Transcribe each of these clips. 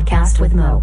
podcast with Mo.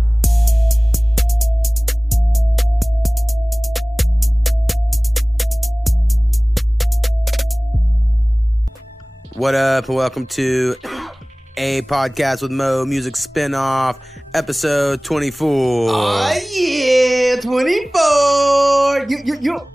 What up, and welcome to a podcast with Mo music spinoff, episode 24. Oh yeah, 24. You, you, you.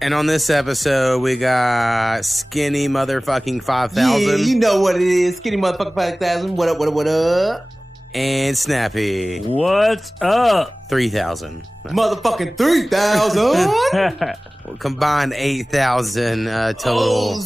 And on this episode, we got Skinny Motherfucking 5000 Yeah, you know what it is. Skinny Motherfucking 5000. What up, what up, what up? And Snappy What's up? 3000. Motherfucking 3000. Combined 8,000 uh, total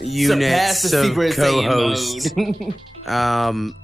units Surpass the of secret co-hosts. Um,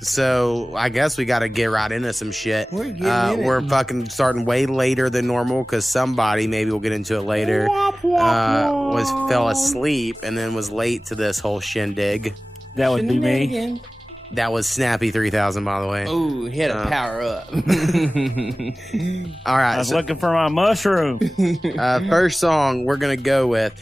so I guess we got to get right into some shit. We're getting uh, it. we're fucking starting way later than normal because somebody maybe we'll get into it later uh, was fell asleep and then was late to this whole shindig. That would be me. Shenanigan. That was Snappy three thousand, by the way. Ooh, he had to Uh, power up. All right, I was so, looking for my mushroom. uh, first song we're gonna go with.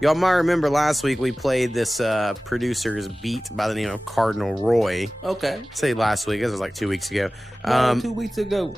Y'all might remember last week we played this uh, producer's beat by the name of Cardinal Roy. okay. say last week. This was like two weeks ago. Um, Um, two weeks ago.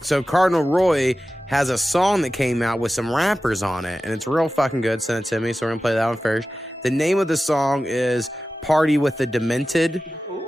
So Cardinal Roy has a song that came out with some rappers on it, and it's real fucking good. Send it to me, so we're gonna play that one first. The name of the song is "Party with the Demented,"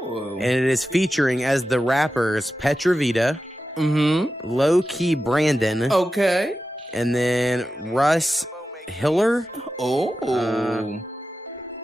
Ooh. and it is featuring as the rappers Petravita, Mm-hmm. Low Key Brandon, Okay. and then Russ Hiller. Oh. Uh,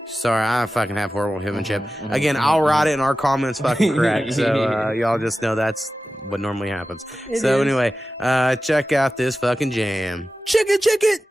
Sorry, I fucking have horrible humanship. Mhm, Again, mhm, I'll write it in our comments fucking correct, so uh, y'all just know that's what normally happens. It so is. anyway, uh, check out this fucking jam. check it, check it.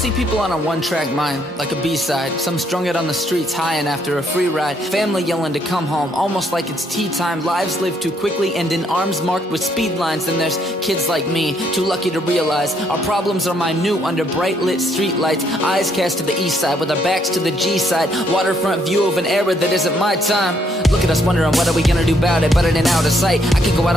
See people on a one track mind, like a B side. Some strung it on the streets high and after a free ride. Family yelling to come home, almost like it's tea time. Lives live too quickly and in arms marked with speed lines. Then there's kids like me, too lucky to realize our problems are minute under bright lit street lights. Eyes cast to the east side with our backs to the G side. Waterfront view of an era that isn't my time. Look at us wondering what are we gonna do about it, but it ain't out of sight. I can go out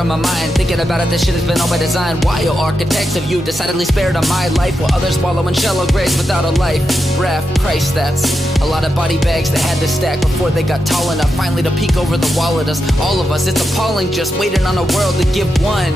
of my mind thinking about it. This shit has been all by design. Why are architects of you decidedly spared on my life while others wallow in shallow graves without a life? Raf, Christ, that's a lot of body bags that had to stack before they got tall enough. Finally to peek over the wall at us, all of us. It's appalling just waiting on a world to give one.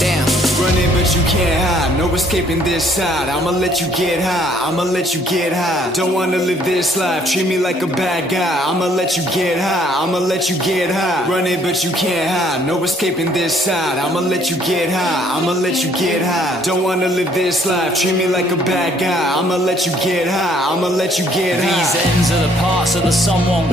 Damn. Running, but you can't hide. No escaping this side. I'ma let you get high. I'ma let you get high. Don't wanna live this life. Treat me like a bad guy. I'ma let you get high. I'ma let you get high. Running, but you can't hide. No escaping this side. I'ma let you get high. I'ma let you get high. Don't wanna live this life. Treat me like a bad guy. I'ma let you get high. I'ma let you get high. These ends are the parts of the someone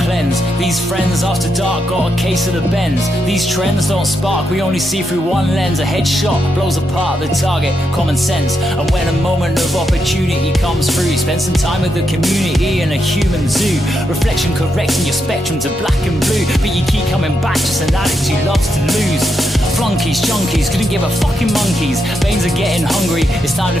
cleanse. These friends after dark got a case of the bends. These trends don't spark, we only see through one lens. A headshot blows apart the target, common sense. And when a moment of opportunity comes through, spend some time with the community in a human zoo. Reflection correcting your spectrum to black and blue. But you keep coming back, just an addict who loves to lose. Flunkies, junkies, couldn't give a fucking monkeys. Veins are getting hungry, it's time to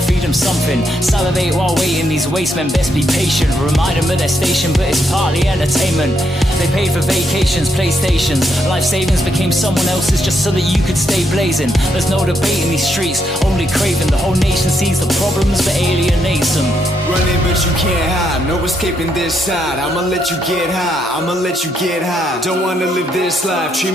feed them something. Salivate while waiting, these waste men best be patient. Remind them of their station, but it's partly entertainment. They paid for vacations, playstations. Life savings became someone else's just so that you could stay blazing. There's no debate in these streets, only craving. The whole nation sees the problems but alienates them. Running, but you can't hide. No escaping this side. I'ma let you get high. I'ma let you get high. Don't wanna live this life. Treat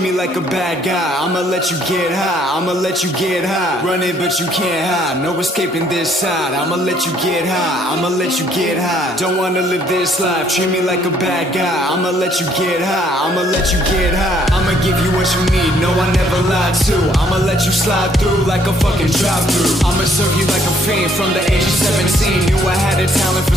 me like a bad guy. I'ma let you get high. I'ma let you get high. Running, but you can't hide. No escaping this side. I'ma let you get high. I'ma let you get high. Don't wanna live this life. Treat me like a bad guy. I'ma let you get high. I'ma let you get high. I'ma give you what you need. No, I never lied to. I'ma let you slide through like a fucking drive through. I'ma serve you like a fiend from the age of 17. Knew I had talent for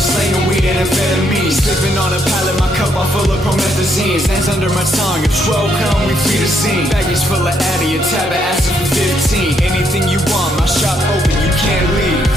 slaying weed and amphetamine. Slipping on a pallet, my cup all full of promethazine. Sands under my tongue. If 12 come, we feed a scene. Baggage full of Addy, a tab of acid for 15. Anything you want, my shop open, you can't leave.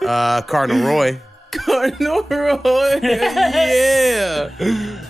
Uh, Cardinal Roy. Cardinal Roy. yeah.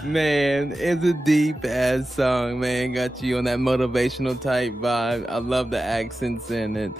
Man, it's a deep ass song, man. Got you on that motivational type vibe. I love the accents in it.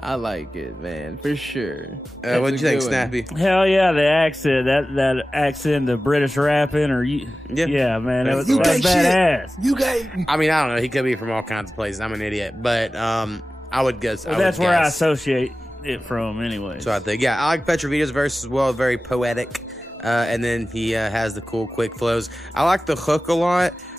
I like it, man, for sure. Uh, what do you think, one. Snappy? Hell yeah, the accent, that that accent, the British rapping, or you, Yeah. yeah, man, that was, You that was gay shit. badass. You guys. I mean, I don't know. He could be from all kinds of places. I'm an idiot, but um, I would guess. I Well, would that's where I associate it from, anyway. So I think, yeah, I like Petravita's verse as well. Very poetic, uh, and then he uh, has the cool, quick flows. I like the hook a lot.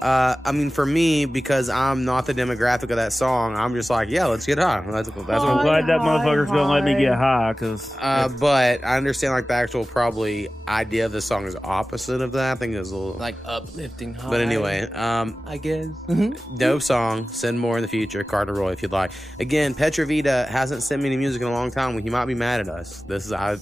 Uh, I mean, for me, because I'm not the demographic of that song, I'm just like, yeah, let's get high. That's, that's I'm what. glad that motherfucker's gonna let me get high, cause Uh, but I understand like the actual probably idea of the song is opposite of that. I think it's a little. Like uplifting. but anyway, um, I guess. dope song. Send more in the future, Carter Roy, if you'd like. Again, Petravita hasn't sent me any music in a long time. He might be mad at us. This is I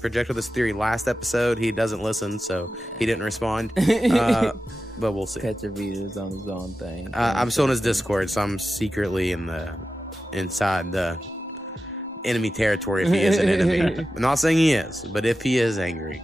projected this theory last episode. He doesn't listen, so he didn't respond. Uh, but we'll see. Uh, Petravita's on his own thing. I'm still in his Discord, so I'm secretly in the inside the enemy territory if he is an enemy. I'm not saying he is, but if he is angry,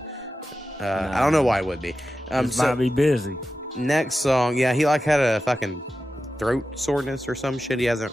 uh, I don't know why it would be. Um, just so- might be busy. next song, yeah, he like had a fucking throat soreness or some shit. He hasn't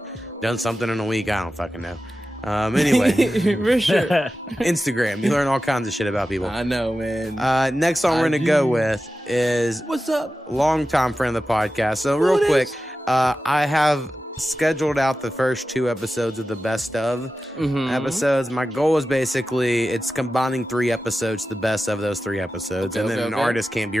done something in a week. I don't fucking know. Um, anyway, for sure. Instagram, you learn all kinds of shit about people. I know, man. Uh, next song we're gonna do. go with is What's up? longtime friend of the podcast. So real Who quick, uh, I have scheduled out the first two episodes of the best of Mm-hmm. episodes. My goal is basically it's combining three episodes, the best of those three episodes, Okay, and then okay, an okay. artist can't be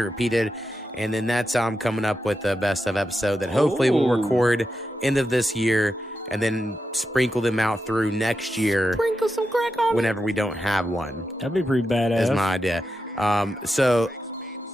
repeated. And then that's how I'm coming up with the best of episode that hopefully we'll record end of this year and then sprinkle them out through next year Sprinkle some crack on whenever we don't have one That'd be pretty is badass. my idea. Um, so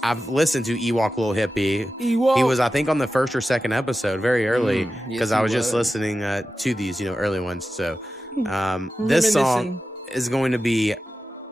I've listened to Ewok Little Hippie. Ewok. He was, I think, on the first or second episode, very early, Mm, because yes, I he was just listening uh, to these, you know, early ones. So um, this song is going to be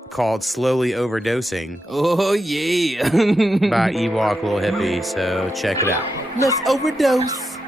called "Slowly Overdosing" Oh yeah. by Ewok Little Hippie. So check it out. Let's overdose.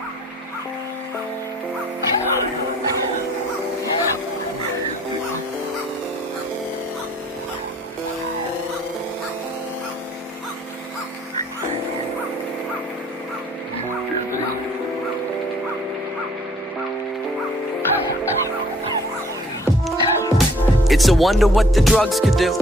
A wonder what the drugs could do.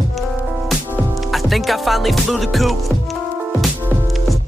I think I finally flew the coop.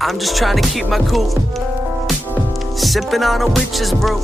I'm just trying to keep my cool. Sipping on a witch's brew.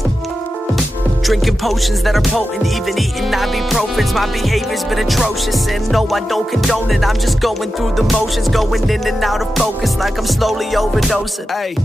Drinking potions that are potent, even eating ibuprofens. My behavior's been atrocious, and no, I don't condone it. I'm just going through the motions, going in and out of focus like I'm slowly overdosing. Hey,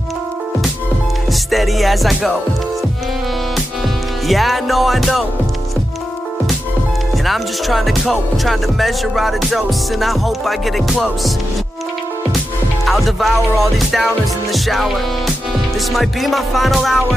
steady as I go. Yeah, I know, I know. I'm just trying to cope, trying to measure out a dose, and I hope I get it close. I'll devour all these downers in the shower. This might be my final hour.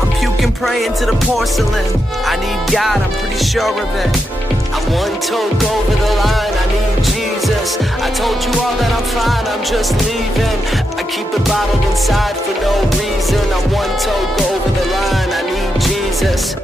I'm puking, praying to the porcelain. I need God, I'm pretty sure of it. I'm one toke over the line, I need Jesus. I told you all that I'm fine, I'm just leaving. I keep it bottled inside for no reason. I'm one toke over the line, I need Jesus.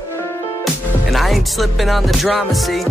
And I ain't slipping on the drama, see.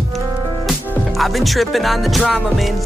I've been tripping on the drama, man.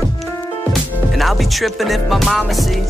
And I'll be tripping if my mama see.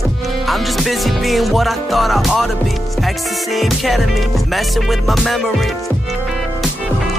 I'm just busy being what I thought I ought to be. Ecstasy and ketamine, messing with my memory.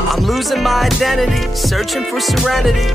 I'm losing my identity, searching for serenity.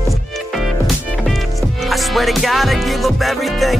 I swear to God, I'd give up everything.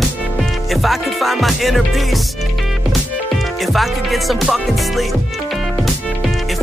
If I could find my inner peace. If I could get some fucking sleep.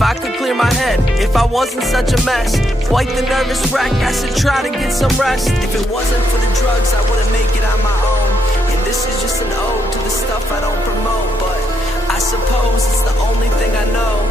If I could clear my head, if I wasn't such a mess, quite the nervous wreck, I should try to get some rest. If it wasn't for the drugs, I wouldn't make it on my own. And this is just an ode to the stuff I don't promote, but I suppose it's the only thing I know.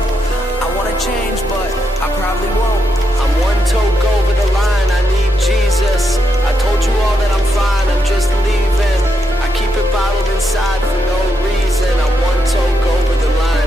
I wanna change, but I probably won't. I'm one toke over the line, I need Jesus. I told you all that I'm fine, I'm just leaving. I keep it bottled inside for no reason. I'm one toke over the line.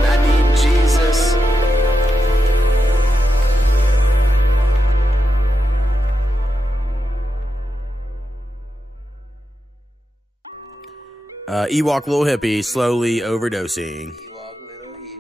Uh, Ewok Little Hippie slowly overdosing.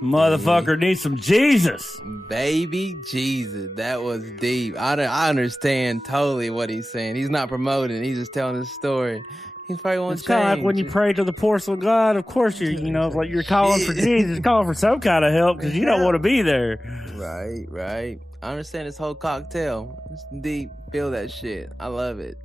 Motherfucker needs some Jesus. Baby Jesus, that was deep. I, I understand totally what he's saying. He's not promoting. He's just telling his story. He's probably want It's to kind of like when you pray to the porcelain god. Of course, you you know like you're calling for Jesus, calling for some kind of help because you don't want to be there. Right, right. I understand this whole cocktail. It's deep. Feel that shit. I love it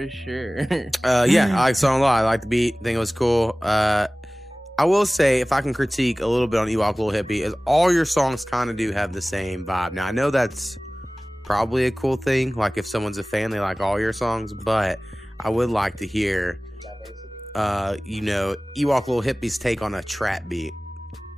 for sure. Uh, yeah, I like the song a lot. I like the beat. Think it was cool. Uh, I will say, if I can critique a little bit on Ewok Little Hippie, is all your songs kind of do have the same vibe. Now I know that's probably a cool thing. Like if someone's a fan, they like all your songs. But I would like to hear, uh, you know, Ewok Little Hippie's take on a trap beat,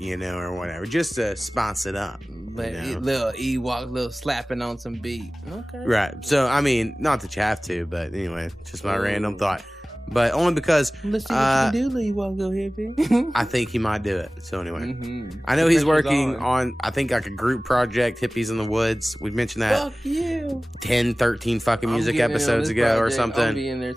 you know, or whatever, just to spice it up. Let, you know? Little Ewok, little slapping on some beat. Okay. Right. So I mean, not that you have to, but anyway, just my random thought. But only because Let's see what uh, you can do, little Ewok, little hippie. I think he might do it. So anyway, Mhm. I know he's working on. on. I think like a group project, Hippies in the Woods. We mentioned that Fuck you. 10, 13 fucking I'm music getting in on episodes this ago or project. I'll something. be in there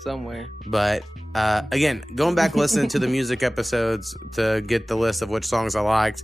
somewhere. But uh, again, going back listening to the music episodes to get the list of which songs I liked.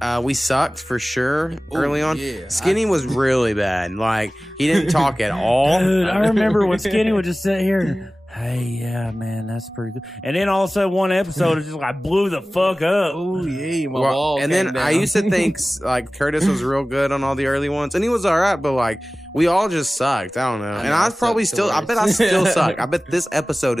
Uh, we sucked for sure early on. yeah. Skinny was really bad. Like he didn't talk at all. Dude, I remember when Skinny would just sit here. And, Hey, yeah, man, that's pretty good. And then all of a sudden, one episode is just like blew the fuck up. Oh yeah, my Well, ball. and came then I used to think like Curtis was real good on all the early ones, and he was all right, but like we all just sucked. I don't know, and know, I I probably still. I bet I still suck. I bet this episode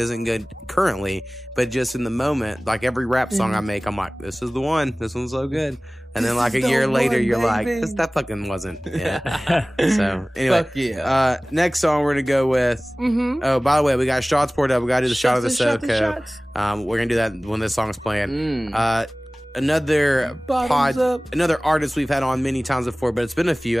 isn't good currently, but just in the moment, like every rap song mm-hmm. I make, I'm like, this is the one. This one's so good. And then like a the year later, one, you're like, this that fucking wasn't. Yeah. so anyway, Fuck yeah. uh, next song we're gonna go with. Mhm. Oh, by the way, we got shots poured up. We gotta do the shot of the Shots shot SoCo. the shots. Um, we're gonna do that when this song's playing. Mm. Uh, another Bottoms pod, up. another artist we've had on many times before, but it's been a few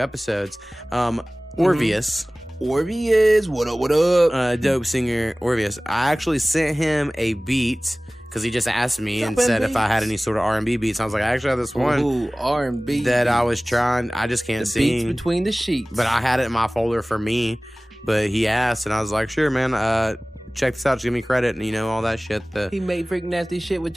episodes. Um, Mm-hmm. Orvias, what up? What up? uh, dope singer Orvias. I actually sent him a beat because he just asked me and said if I had any sort of R and B beats. I was like, I actually have this one R and B that I was trying. I just can't the beats between the sheets. but I had it in my folder for me. But he asked, and I was like, sure, man. Uh, check this out. Just give me credit, and you know all that shit. The, he made freaking nasty shit with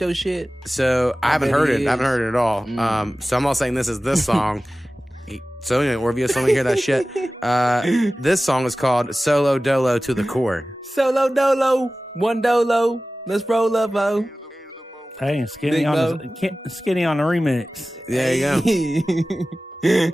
your shit. So I, haven't heard he it. I haven't heard it at all. Mm. Um, so I'm not saying this is this song. so anyway, Orvias, let me hear that shit. Uh, this song is called "Solo Dolo to the Core." Solo dolo, one dolo. Let's roll up, oh. Hey, Skinny Big on the, Skinny on the remix. There you go.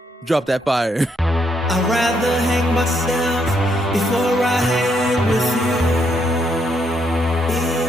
Drop that fire. I'd rather hang myself before I hang with you.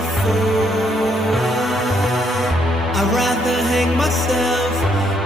Before I, I'd rather hang myself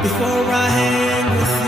before I hang with you.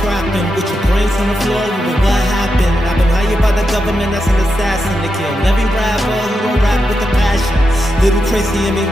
Trapping. With your brains on the floor, but what happened? I've been hired by the government as an assassin to kill every rapper who don't rap with a passion. Little Tracy in me.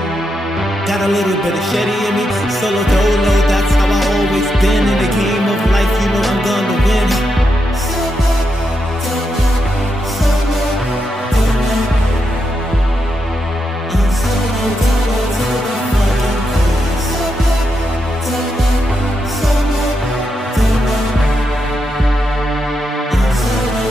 Got a little bit of Shetty in me. Solo dolo, that's how I always been. In the game of life, you know I'm gonna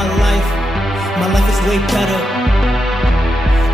my life, my life is way better.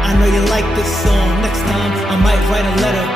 I know you like this song. Next time I might write a letter.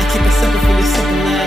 I keep it simple for your simple ass.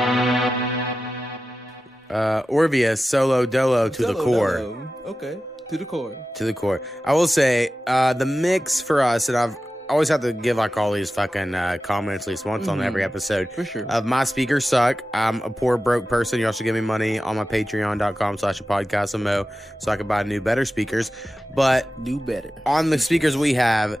Orvia solo dolo to the core. dolo. Okay, to the core. To the core. I will say uh, the mix for us, and I've always have to give like all these fucking uh, comments at least once on every episode. Mm-hmm. For sure. Of my speakers suck. I'm a poor broke person. You also give me money on my patreon.com slash a podcast mo so I can buy new better speakers. But Do better. on the speakers we have,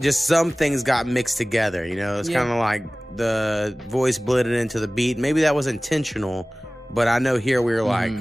just some things got mixed together. You know, it's Yeah. kind of like the voice blended into the beat. Maybe that was intentional, but I know here we were like,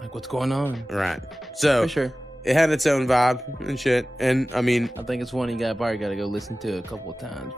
Like, what's going on? right. So For sure. it had its own vibe and shit. And I mean, I think it's one you got probably got to go listen to a couple of times.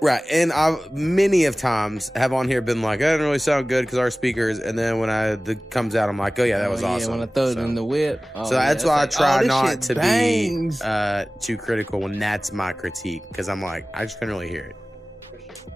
right. And I many of times have on here been like, that didn't really sound good because our speakers. And then when I the comes out, I'm like, oh yeah, that was Oh, yeah, awesome. When I throw it So- in the whip. Oh, So yeah, that's why I like, try oh, not to bangs. be uh, too critical when that's my critique because I'm like I just couldn't really hear it.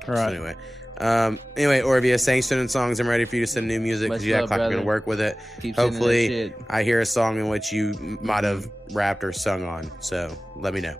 So Right. anyway, um, anyway, Orvia, thanks for sending songs. I'm ready for you to send new music because you act love, like you're gonna work with it. Keep Hopefully. I hear a song in which you might have rapped or sung on. So let me know.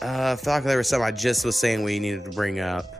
Uh, I feel like there was something I just was saying we needed to bring up.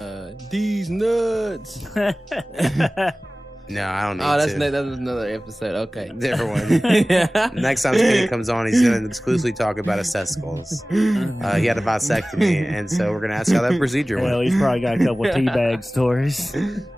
Uh, these nuts. No, I don't need Oh, that's to. ne- that was another episode. Okay. Different one. yeah. Next time Skinny comes on, he's going to exclusively talk about his testicles. Uh, he had a vasectomy, and so we're going to ask how that procedure went. Well, he's probably got a couple tea teabag stories.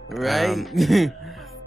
right. Um,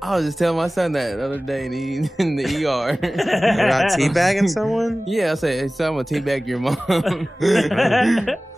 I was just telling my son that the other day in the, in the ER. About teabagging someone? yeah, I said, hey, son, I'm gonna teabag your mom.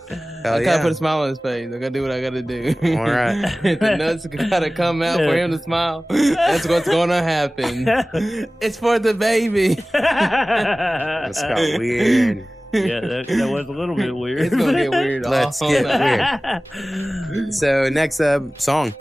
Hell I gotta yeah. put a smile on his face. I gotta do what I gotta do. All right. the nuts gotta come out for him to smile. That's what's gonna happen. It's for the baby. That's got weird. yeah, that, that was a little bit weird. It's gonna get weird. Let's all get night. weird. So next up, song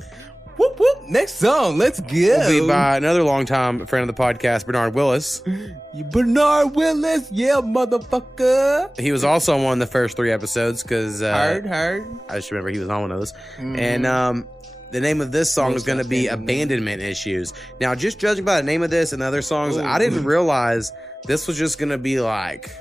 Whoop whoop. Next song. Let's go. will be by another longtime friend of the podcast, Bernard Willis. Bernard Willis. Yeah, motherfucker. He was also on one of the first three episodes because uh, Heard, heard. I just remember he was on one of those. And um, the name of this song Most is going to be. Abandonment Issues. Now, just judging by the name of this and other songs, I didn't realize this was just going to be like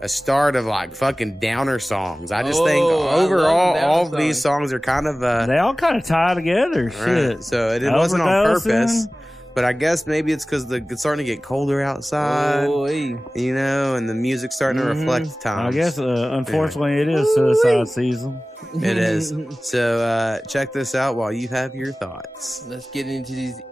a start of like fucking downer songs. I just think Oh, I love overall, all of these songs. songs are kind of uh, they all kind of tie together. right. Shit. So it, it wasn't on purpose. But I guess maybe it's because the it's starting to get colder outside, Oh, hey. you know, and the music's starting to reflect the time. I guess, uh, unfortunately, it is suicide season. it is. So uh, check this out while you have your thoughts. Let's get into these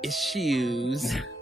issues.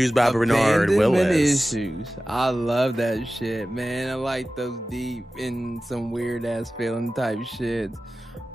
Abandonment Issues by Bernard Abandonment Willis. Issues. I love that shit, man. I like those deep and some weird ass feeling type shits.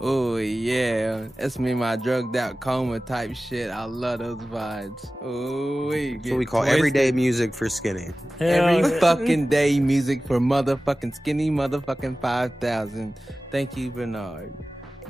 Oh yeah, that's me, my drugged out coma type shit. I love those vibes. Oh, That's what we call everyday music for skinny. Hell Every yeah. fucking day music for motherfucking skinny motherfucking five thousand. Thank you, Bernard.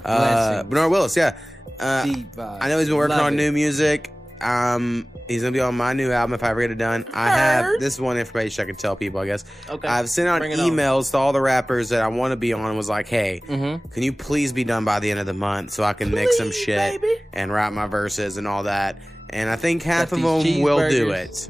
Uh, Blessings. Bernard Willis, yeah. Uh, Deep vibes. I know he's been working Love on it. new music. Um, he's gonna be on my new album if I ever get it done. I have this is one information I can tell people. I guess. Okay. I've sent out Bring it on. emails to all the rappers that I want to be on. and Was like, hey, Mhm. can you please be done by the end of the month so I can mix some shit and write my verses and all that. And I think half Got of these them will do it.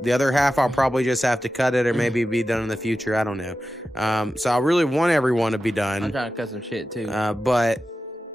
The other half I'll probably just have to cut it or maybe be done in the future. I don't know. Um, so I really want everyone to be done. I'm done. trying to cut some shit too. Uh, but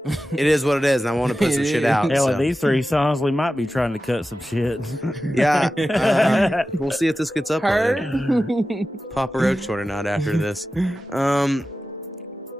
it is what it is, and I want to put some shit out. Hell, so. with these three songs, we might be trying to cut some shit. Yeah, uh, we'll see if this gets up. Heard? Papa Roach sort of not after this. Um,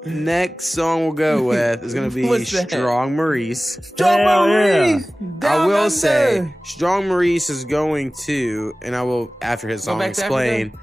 next song we'll go with is gonna be Strong Maurice. Strong Hell yeah. Maurice, I will under. say Strong Maurice is going to, and I will after his song explain.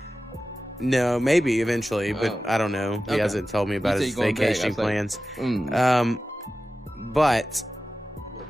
No, maybe eventually, but Oh. I don't know. He Okay. hasn't told me about said his you're going back. I vacation was like, plans. Mm. Um, but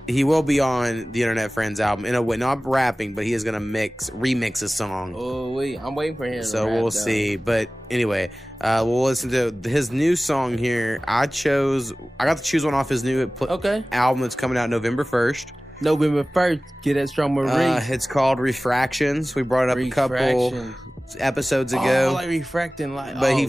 he will be on the Internet Friends album in a way, not rapping, but he is gonna mix remix a song. Oh wait, I'm waiting for him. So we'll though. see. But anyway, uh, we'll listen to his new song here. I chose, I got to choose one off his new pl- Okay, album that's coming out November 1st. November first. Get that strong Maurice. Uh, it's called Refractions. We brought it up a couple Episodes Oh, ago. like refracting light. but he Oh,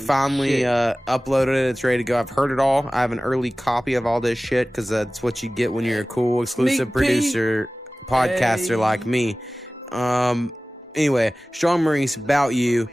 finally uh, uploaded it. It's ready to go. I've heard it all. I have an early copy of all this shit because that's what you get when you're a cool exclusive Sneak peek. producer, podcaster Hey. like me. Um. Anyway, Strong Maurice about you.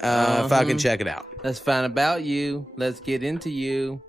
Uh, Fucking Uh-huh. check it out. Let's find about you. Let's get into you.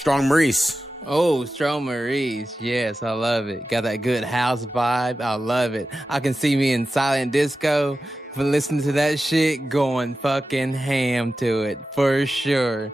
Strong Maurice. Oh, Strong Maurice. Yes, I love it. Got that good house vibe. I love it. I can see me in silent disco for listening to that shit going fucking ham to it for sure.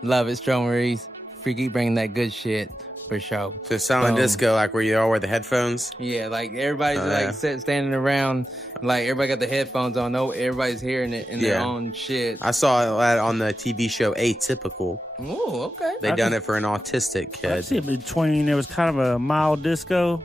Love it, Strong Maurice. Freaky bringing that good shit for sure. So silent disco, like where you all wear the headphones. Yeah, like everybody's Oh, like yeah. standing around, like everybody got the headphones on. No, everybody's hearing it in their Yeah. own shit. I saw that on the TV show Atypical. Oh, okay. They I done can- it for an autistic kid. I kid. see it between there was kind of a mild disco,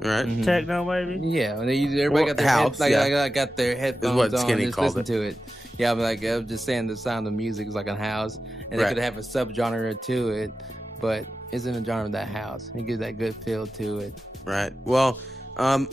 Right? Mm-hmm. techno maybe. Yeah, and they everybody Well, got their house, head, like, yeah. like, like, got their headphones what on, Skinny just called listen it. to it. Yeah, but like I'm just saying, the sound of music is like a house, and Right. they could have a subgenre to it, but isn't a genre of that house. It gives that good feel to it. Right. Well, um,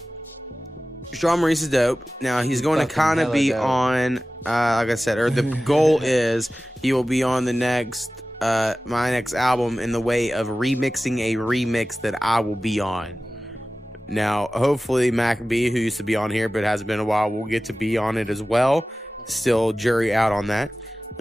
Strong Maurice is dope. Now he's going to kind of be dope. on, uh, like I said, or the goal is he will be on the next, uh, my next album in the way of remixing a remix that I will be on. Now, hopefully, Mac B, who used to be on here but hasn't been a while, will get to be on it as well. Still, jury out on that.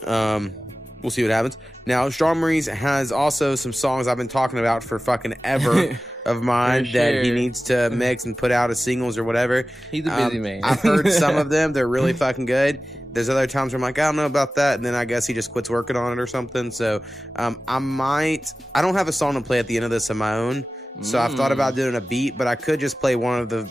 Um, we'll see what happens. Now, Strong Maurice has also some songs I've been talking about for fucking ever of mine For that he needs to mix and put out as singles or whatever. He's a busy Um, man. I've heard some of them; they're really fucking good. There's other times where I'm like, I don't know about that, and then I guess he just quits working on it or something. So, um, I might. I don't have a song to play at the end of this of my own, so I've thought Mm. about doing a beat, but I could just play one of the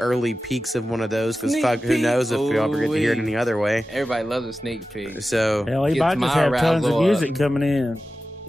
early peaks of one of those because Sneak fuck, who knows if we ever get to hear it any other way. Everybody loves a sneak peek. So Hell, he Gets might just have tons of music up. coming in.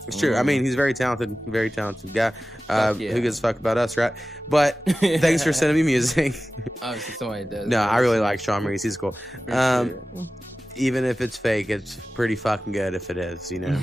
It's true. I mean, he's very talented, very talented guy. Uh, yeah. Who gives a fuck about us, right? But thanks for sending me music. Obviously, somebody does. no, I really like Sean Maurice. He's cool. Um, sure. even if it's fake, it's pretty fucking good if it is, you know.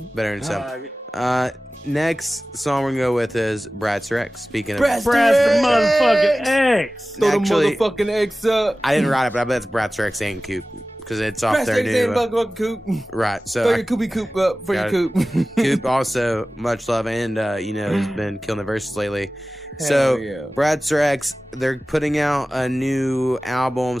Better than some. Uh, next song we're gonna go with is Brad Rex. Speaking of, Brad Brad's the motherfucking X. Throw actually- the motherfucking X up. I didn't write it, but I bet it's Brad Rex and Coop because it's off Press their new. and uh, buck coop. right. So Throw I- your coopy coop up for your coop. Coop also much love and uh, you know has been killing the verses lately. Hell so yeah. Brad Rex, they're putting out a new album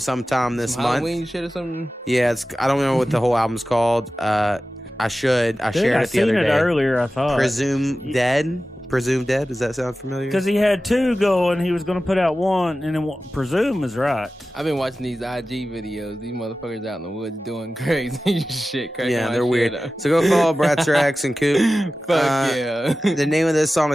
sometime this Some month. Halloween shit or something. Yeah, it's I don't know what the whole album's called. Uh, I should. I Dude, shared I it the seen other it day. earlier. I thought Presume dead. Presume dead. Does that sound familiar? because he had two going. He was going to put out one, and then one, presume is right. I've been watching these IG videos. These motherfuckers out in the woods doing crazy shit. cracking yeah, they're weird. up. So go follow Brad Rex and Coop. Fuck Uh, yeah. The name of this song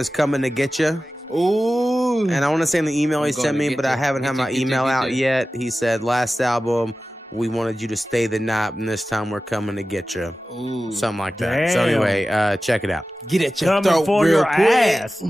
is "Coming to Get You," Ooh. and I want to say in the email I'm he sent me, but you, I haven't get had you, my get you, email get out you. yet. He said last album we wanted you to stay the night, and this time we're coming to get you. Ooh. Something like that. So anyway, uh, check it out. Get at your Coming throat for real your quick. ass.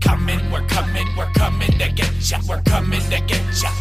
Coming, we're coming, we're coming to get ya. We're coming to get ya.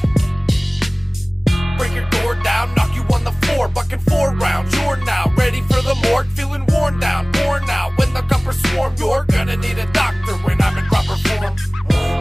Break your door down, knock you on the floor, bucking four rounds. You're now ready for the morgue, feeling worn down, worn out. When the coppers swarm, you're gonna need a doctor when I'm in proper form.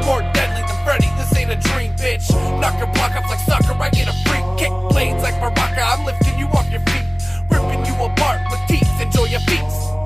More deadly than Freddy, this ain't a dream, bitch. Knock your block off like sucker, I get a free kick. Blades like Baraka, I'm lifting you off your feet. Ripping you apart with teeth, enjoy your feats.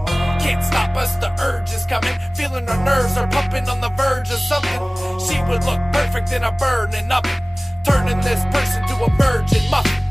Can't stop us, the urge is coming. Feeling our nerves are pumping on the verge of something. She would look perfect in a burning up. Turning this person to a virgin muffin.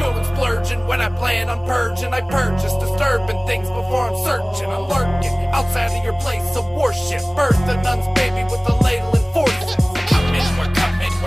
Going splurging when I plan on purging. I purchase disturbing things before I'm searching. I'm lurking outside of your place of worship. Birth the nun's baby with a ladle and forceps.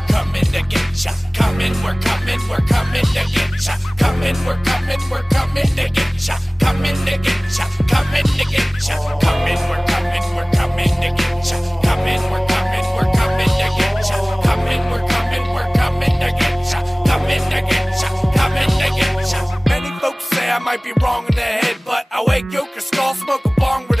We're coming, to get ya. Coming, we're coming, we're coming to get ya. Coming, we're coming, we're coming to get ya. Coming to get ya. Coming to get ya. Coming, we're coming, we're coming to get ya. Coming, we're coming, we're coming to get ya. Coming, we're coming, we're coming to get ya. Coming to get ya. Coming to get ya. Many folks say I might be wrong in the head, but I wake yolk or skull, smoke a bong with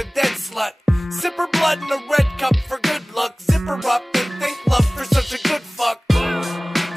a dead slut. Sip her blood in a red cup for good luck. Zip her up and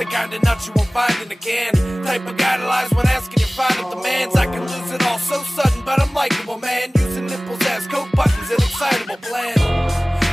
The kind of nuts you won't find in a can. Type of guy that lies when asking your final demands. I can lose it all so sudden, but I'm likable, man. Using nipples as coke buttons, an excitable plan.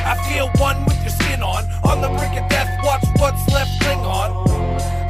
I feel one with your skin on. On the brink of death, watch what's left cling on.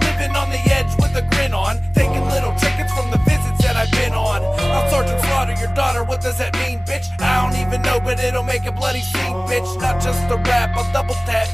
Living on the edge with a grin on. Taking little trinkets from the visits that I've been on. I'll Sergeant Slaughter your daughter, what does that mean, bitch? I don't even know, but it'll make a bloody scene, bitch. Not just a rap, I'll double tap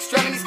Family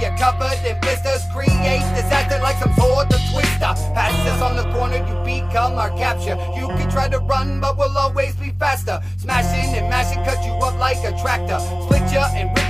you're covered in blisters. Create disaster like some sort of twister. Pass us on the corner, you become our capture. You can try to run, but we'll always be faster. Smashing and mashing, cut you up like a tractor. Split ya and rip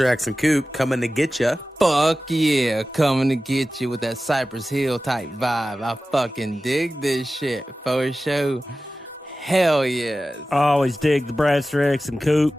Strax and Coop coming to get you. Fuck yeah, coming to get you with that Cypress Hill type vibe. I fucking dig this shit for sure. Hell yes. I always dig the Bradster X and Coop.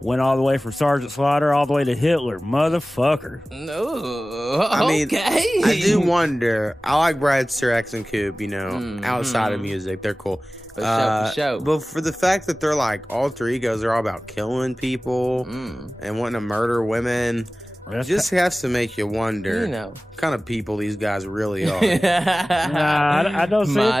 Went all the way from Sergeant Slaughter all the way to Hitler. Motherfucker. No, I mean, okay. I do wonder. I like Bradster X and Coop. You know, mm-hmm. outside of music, they're cool. For sure, for sure. But for the fact that they're like alter egos, they're all about killing people Mm. and wanting to murder women. That's just has to make you wonder You know. what kind of people these guys really are. Nah, I, I don't see My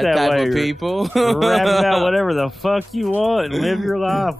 it that type way. of people. Rap about whatever the fuck you want and live your life.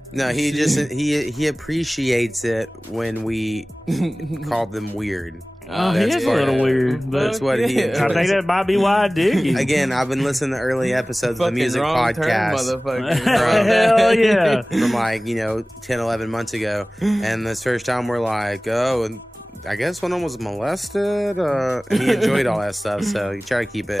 no, he just he he appreciates it when we call them weird. Oh, he That's is a little weird, but That's what he. I think that might be why I dig you. Again, I've been listening to early episodes of the music wrong turn, podcast. motherfucker. Hell yeah. from like you know 10 11 months ago and this first time we're like oh and i guess one of them was molested uh and he enjoyed all that stuff so you try to keep it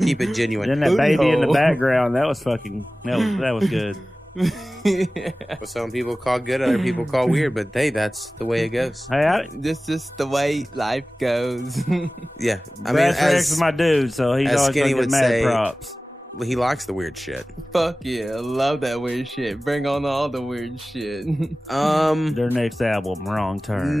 keep it genuine Then that baby in the background, that was fucking, that was, that was good. What some people call good other people call weird but hey that's the way it goes Hey, I, This is the way life goes. yeah i mean Brad as, is my dude, so he's always Skinny going to would get mad say- props. he likes the weird shit Fuck yeah, I love that weird shit. Bring on all the weird shit. um Their next album, Wrong Turn.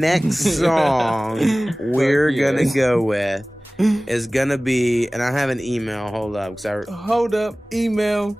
next song we're yeah. gonna go with is gonna be and i have an email hold up because I, Hold up, email.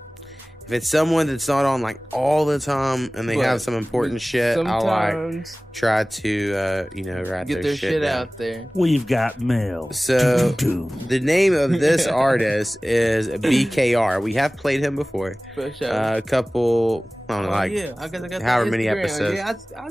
If it's someone that's not on like all the time and they But have some important shit i like try to uh you know write get their, their shit down. out there. We've got mail. so the name of this artist is bkr we have played him before For sure. uh, a couple i don't know Oh, like yeah, I guess I got however many episodes. Yeah, I, I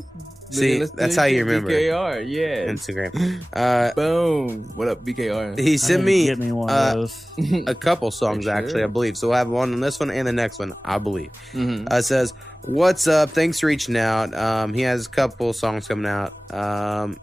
See, listen that's how you shit, remember. BKR, yeah. instagram uh Boom. What up, BKR? he sent me me one uh, of those. a couple songs Sure. actually i believe so we'll have one on this one and the next one i believe Mhm. uh says what's up thanks for reaching out um he has a couple songs coming out um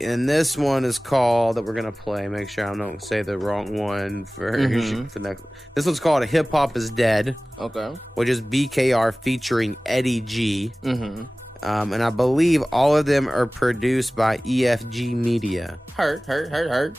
and this one is called that we're gonna play make sure i don't say the wrong one for Mhm. for next this one's called hip hop is dead Okay. which is bkr featuring eddie g Mm-hmm. um and i believe all of them are produced by efg media Hurt, hurt, hurt, hurt.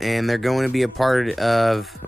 and they're going to be a part of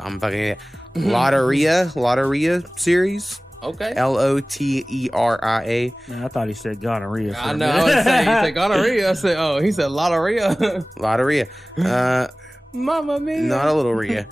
I'm fucking Loteria Loteria series. Okay. L O T E R I A. I thought he said gonorrhea. For I a know. I was saying, he said gonorrhea. I said, oh, he said loteria. Loteria. Uh, Mama mia. not a little Rhea.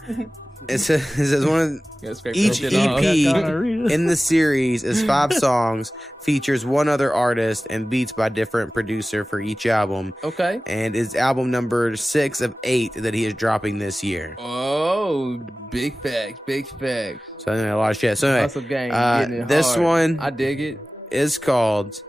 It says, it says one of each that shit off. EP in the series is five songs, features one other artist, and beats by different producer for each album, Okay. and is album number six of eight that he is dropping this year. Oh, big facts, big facts. So anyway, a lot of shit. So anyway, gang. uh, this hard. one I dig it. is called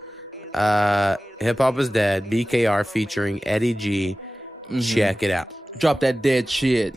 uh, "Hip Hop Is Dead" BKR featuring Eddie G. Mm-hmm. Check it out. Drop that dead shit.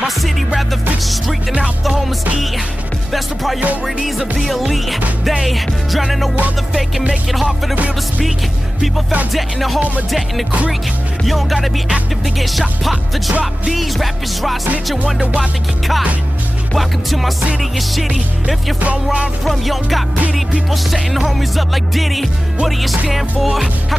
My city rather fix the street than help the homeless eat. That's the priorities of the elite. They drown in a world of fake and make it hard for the real to speak. People found debt in the home or debt in the creek. You don't gotta be active to get shot, pop the drop. These rappers rot, snitch and wonder why they get caught. Welcome to my city, it's shitty. If you're from where I'm from, you don't got pity. People setting homies up like Diddy. What do you stand for? How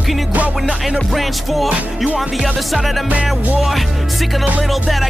can you grow with nothing to branch for? You on the other side of the man war. Sick of the little that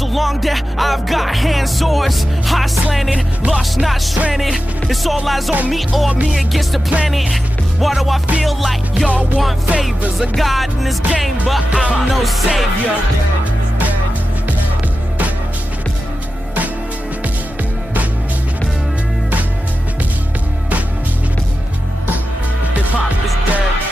so long that I've got hand sores. High slanted, lost, not stranded. It's all eyes on me or me against the planet. Why do I feel like y'all want favors? A god in this game, but I'm no savior.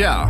Yeah.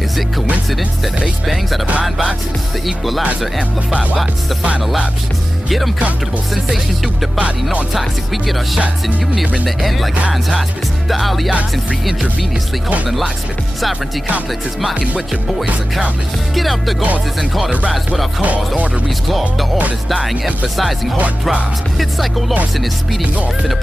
Is it coincidence that bass bangs out of pine boxes? The equalizer amplify watts, the final options. Get them comfortable, sensation dupe the body, non-toxic. We get our shots and you nearing the end like Heinz Hospice. The oxen free intravenously, Colin locksmith. Sovereignty complex is mocking what your boys accomplished. Get out the gauzes and cauterize what I've caused. Arteries clogged, the artist dying, emphasizing heart throbs. It's Psycho Larson is speeding off in a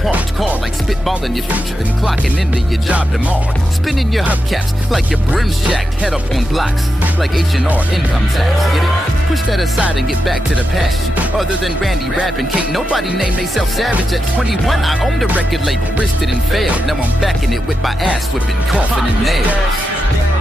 parked car like spitballing your future, then clocking into your job tomorrow. Spinning your hubcaps like your brim's jacked, head up on blocks like H&R income tax. Get it? Push that aside and get back to the passion. Other than Randy rapping, can't nobody name theyself savage. At 21, I owned a record label, risked it and failed. Now I'm backing it with my ass whipping, coughing and nails.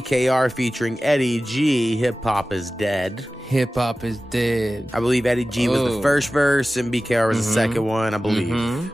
BKR featuring Eddie G. Hip Hop is Dead. Hip hop is dead. I believe Eddie G was the Oh. first verse and BKR was the Mhm. second one, I believe. Mhm.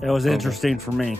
That was interesting for me.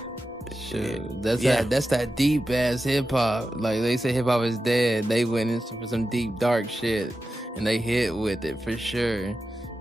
Shoot, that's Yeah. that. That's that deep ass hip hop. Like they say, hip hop is dead. They went into some deep dark shit, and they hit with it for sure.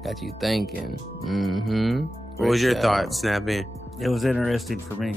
Got you thinking. Mm-hmm. What was your thought, Snappy? It was interesting for me.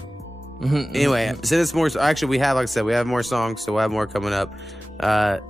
Anyway, send us more. Actually, we have, like I said, we have more songs, so we'll have more coming up. Uh,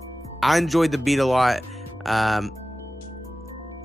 I enjoyed the beat a lot. Um,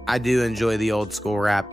I do enjoy the old school rap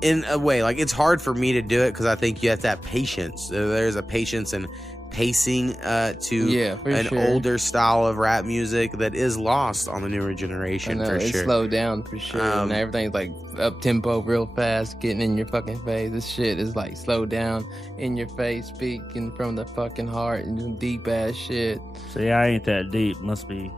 in a way. Like it's hard for me to do it because I think you have to have patience. There's a patience and pacing uh, to Yeah, an sure. older style of rap music that is lost on the newer I generation know for it's sure. slowed down for sure. Um, and everything's like up tempo, real fast, getting in your fucking face. This shit is like slow down, in your face, speaking from the fucking heart, and deep ass shit. See, I ain't that deep. Must be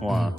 why.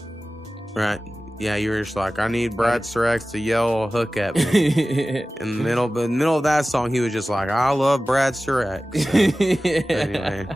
Right. Yeah, you were just like, I need Bradster X to yell a hook at me. in the middle, but in the middle of that song, he was just like, I love Bradster X. So, anyway,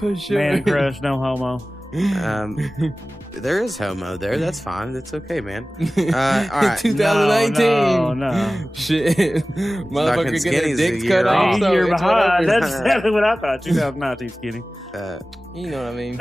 For sure. Man crush, no homo. Um, there is homo there. That's fine. That's okay, man. Uh, all right. 2019. No, no. Shit. Fucking Motherfucker getting skinny's their a dicks year cut off. off. So year behind. That's exactly what I thought. 2019 skinny. Uh, You know what I mean?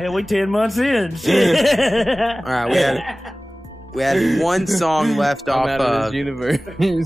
Hey, we 10 months in. Shit. all right. We had we had one song left off out of of. universe.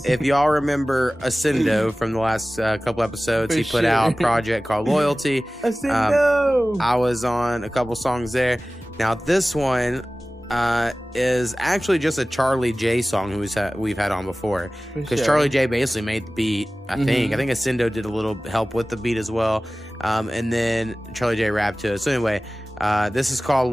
If y'all remember Asendo from the last uh, couple episodes, For he put sure. out a project called Loyalty. I said Um. I was on a couple songs there. Now this one uh, is actually just a Charlie J song who's ha- we've had on before because sure. Charlie J basically made the beat. I think Mhm. I think Asendo did a little help with the beat as well, um, and then Charlie J rapped to it. So anyway, uh, this is called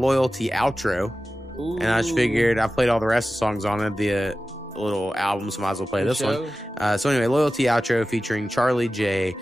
Loyalty Outro, and I just figured I played all the rest of the songs on it. The uh, little album, so might as well play this one. Uh, so anyway, Loyalty Outro featuring Charlie J,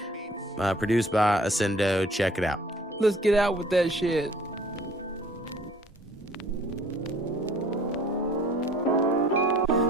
uh, produced by Asendo. Check it out. Let's get out with that shit.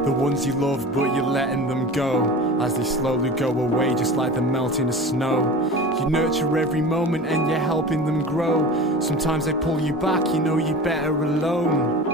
The ones you love, but you're letting them go as they slowly go away, just like the melting of snow. You nurture every moment and you're helping them grow. Sometimes they pull you back, you know you're better alone.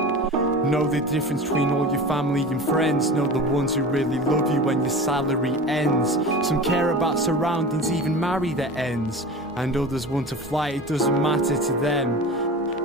Know the difference between all your family and friends. Know the ones who really love you when your salary ends. Some care about surroundings, even marry their ends. And others want to fly, it doesn't matter to them.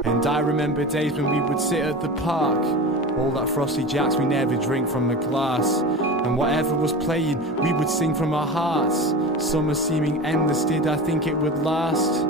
And I remember days when we would sit at the park. All that frosty jacks we never drink from a glass. And whatever was playing, we would sing from our hearts. Summer seeming endless, did I think it would last?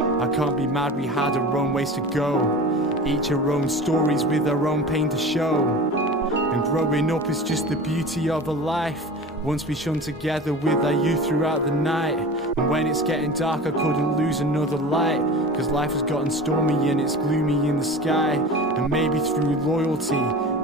I can't be mad, we had our own ways to go. Each our own stories with our own pain to show. And growing up is just the beauty of a life. Once we shone together with our youth throughout the night. And when it's getting dark, I couldn't lose another light. Cause life has gotten stormy and it's gloomy in the sky. And maybe through loyalty,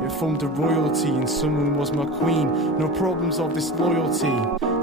it formed a royalty and someone was my queen. No problems of this loyalty.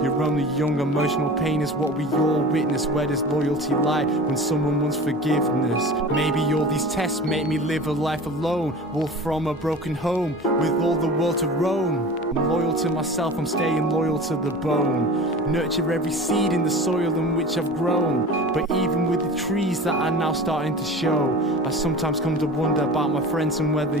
You're only young, emotional pain is what we all witness. Where does loyalty lie when someone wants forgiveness? Maybe all these tests make me live a life alone. Wolf from a broken home with all the world to roam. I'm loyal to myself, I'm staying loyal to the bone. Nurture every seed in the soil in which I've grown. But even with the trees that are now starting to show, I sometimes come to wonder about my friends and where they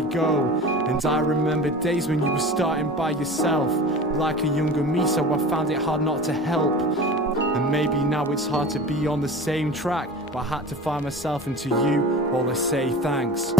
go. And I remember days when you were starting by yourself, like a younger me, so I found it hard not to help. And maybe now it's hard to be on the same track, but I had to find myself into you. All I say thanks.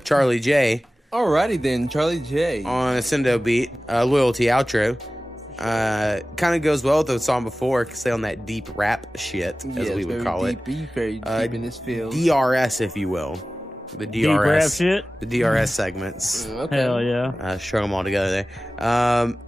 Uh, Charlie J Alrighty then, Charlie J. on Asendo beat, uh, Loyalty Outro. Uh, kind of goes well with the song before because they on that deep rap shit, as Yes, we would very call deep, it. deep, very Uh, deep in this field. DRS, if you will. The Deep rap DRS. shit. The DRS segments. okay. Hell yeah. Uh, strung them all together there. Um,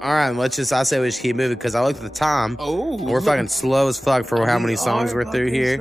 all right, let's just, I say we just keep moving because I looked at the time. Oh, We're fucking slow as fuck for how We many songs we're through fucking here.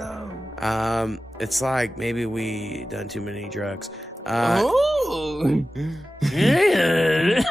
Slow. Um, it's like maybe we done too many drugs. Uh, Oh, Yeah.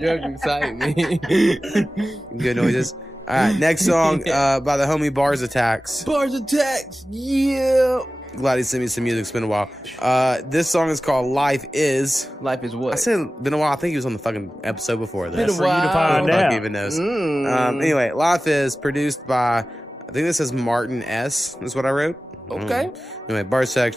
drugs excite me. good noises. All right, next song uh, by the homie Bars Attacks. Bars attacks, yeah. Glad he sent me some music. It's been a while. Uh, this song is called "Life Is." Life is what? I said been a while. I think he was on the fucking episode before this. Been a For you to while. find Fuck out. even knows. Mm. Um, anyway, Life is produced by, I think this is Martin S. Is what I wrote. Okay. Um, anyway, Bars Attacks,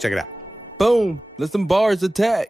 check it out. Boom. Let some bars attack.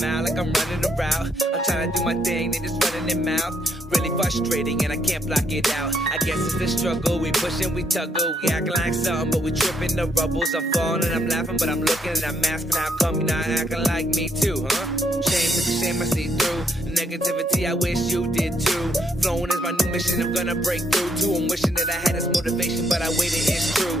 Out, like I'm running around. I'm trying to do my thing, they just running their mouth. Really frustrating, and I can't block it out. I guess it's the struggle, we pushing, we tuggle, we acting like something, but we tripping. The rubbles, I'm falling, I'm laughing, but I'm looking and I'm asking, how come you not acting like me too, huh? Shame, it's a shame I see through. Negativity, I wish you did too. Flowing is my new mission, I'm gonna break through too. I'm wishing that I had this motivation, but I waited, it's true.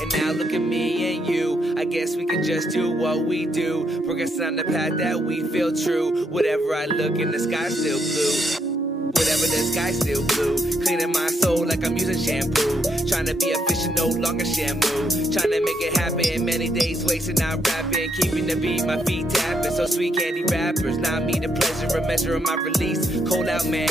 And now look at me and you. I guess we can just do what we do. Progress on the path that we feel true. Whatever I look in the sky, still blue. Whatever the sky still blue. Cleaning my soul like I'm using shampoo. Trying to be efficient, no longer shampoo. Trying to make it happen. Many days wasting out rapping. Keeping the beat, my feet tapping. So sweet candy rappers. Not me the pleasure of measuring my release. Cold out, man.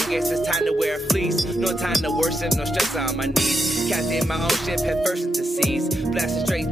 Guess it's time to wear a fleece. No time to worship, no stress on my knees. Captain my own ship, head first into seas. Blasting straight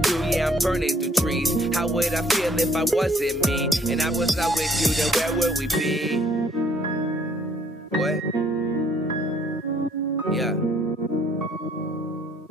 burning through trees. How would I feel if I wasn't me? And I was not with you, then where would we be? What? Yeah.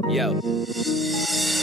Yo.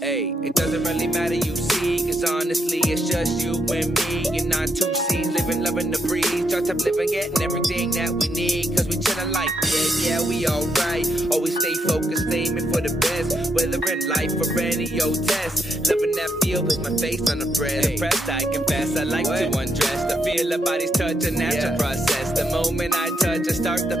Hey, it doesn't really matter, you see, cause honestly, it's just you and me. And on two C's, living, loving the breeze. Just up living, getting everything that we need. Cause we chillin' like, yeah, yeah, we alright. Always stay focused, aiming for the best. Whether in life or any old test. Loving that feel with my face on the bread. Impressed, I confess, I like to undress. The feel of body's touch, a natural process. The moment I touch, I start to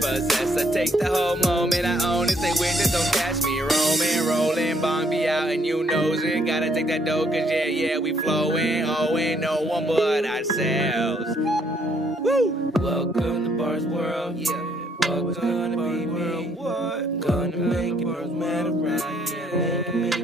possess. I take the whole moment, I own it. Say witness, don't catch me roaming, rolling, bong be out, and you knows it. Gotta take that dough, cause yeah, yeah, we flowing. Oh, ain't no one but ourselves. Woo! Welcome to Bar's World, yeah. What's gonna be me? What? Gonna make it no matter right. Yeah, make it,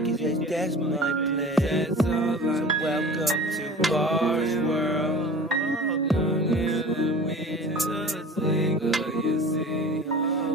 make it, yeah, that's my plan. So welcome to Bar's World.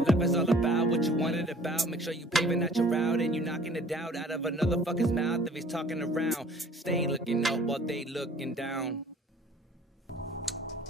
Life is all about what you want it about. Make sure you paving out your route and you knocking the doubt out of another fucker's mouth if he's talking around. Stay looking up while they looking down.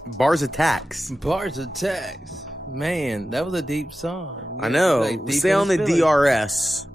Bars attacks. Bars attacks. Man, that was a deep song. I know. Like, stay on the his. DRS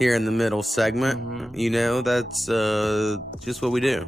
here in the middle segment. Mm-hmm. You know, that's uh, just what we do.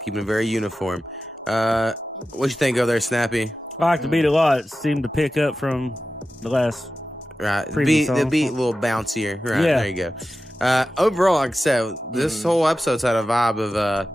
Keeping it very uniform. Uh, what you think of there, Snappy? I like the beat a lot. It seemed to pick up from the last. Right, the Previous beat, the beat a little bouncier. Right, Yeah. there you go. Uh, overall, like I said, this Mm-hmm. whole episode's had a vibe of uh,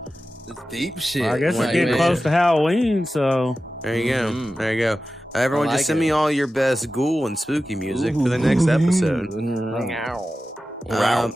deep shit. I guess we're Like, getting man. close to Halloween, so There you go. There you go. Uh, everyone, like just send it. me all your best ghoul and spooky music for the next episode. Um,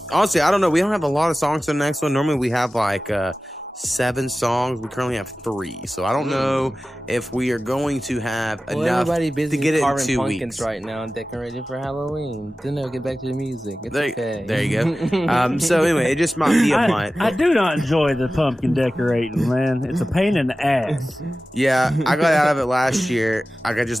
honestly, I don't know. We don't have a lot of songs for the next one. Normally, we have like uh, seven songs. We currently have three, so I don't know if we are going to have Well, enough everybody busy to get it in two pumpkins weeks. right now and decorating for Halloween. Then they'll get back to the music. It's There, okay. there you go. Um, so anyway, it just might be a I, month. I do not enjoy the pumpkin decorating, man. It's a pain in the ass. Yeah, I got out of it last year. Like I just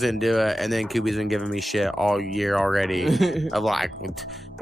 didn't do it, and then Kubi's been giving me shit all year already. of like,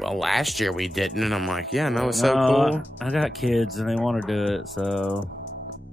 well, last year we didn't, and I'm like, yeah, no, it's so No, cool. I, I got kids and they want to do it, so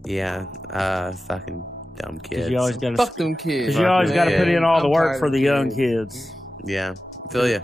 Yeah, uh, fucking dumb kids. you always gotta- Fuck them kids. because you always got to put in all the work for of the young kids. kids. Yeah, feel ya,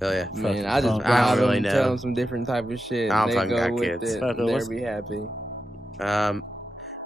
feel ya. Man, I just I don't really them, know. tell them some different type of shit. I don't and they fucking go got with kids. it. Fuck, they'll be happy. Um,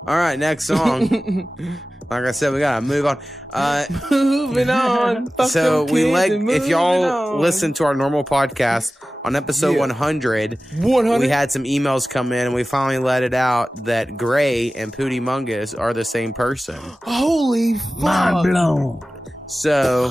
all right, next song. like I said, we gotta move on. Uh, Moving on. So we kids like and if y'all on. listen to our normal podcast on episode Yeah. 100 100? we had some emails come in and we finally let it out that grey and pootie mungus are the same person Holy fuck. Mind blown. so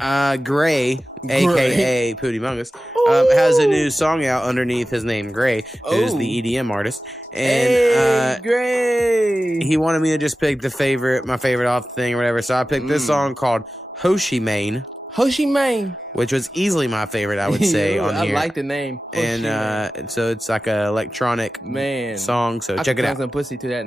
uh grey aka pootie mungus um, has a new song out underneath his name grey who's Oh. the edm artist and Hey, uh great. he wanted me to just pick the favorite, my favorite off thing or whatever. So I picked this Mm. song called Hoshi Mane, Hoshi Mane. which was easily my favorite, I would say, on I here. like the name. Hoshi and uh, so it's like a electronic Man. song. So I check could it find out. some pussy to that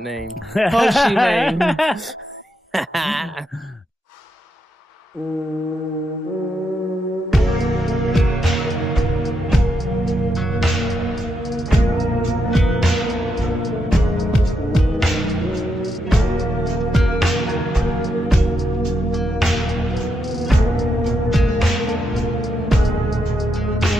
name. Hoshi Mane. うん。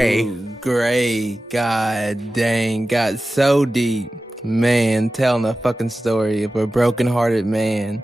Grey. Ooh, Grey. God dang. Got so deep. Man, telling a fucking story of a broken-hearted man.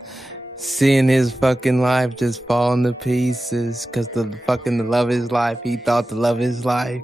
Seeing his fucking life just falling to pieces because the fucking the love of his life, he thought the love of his life.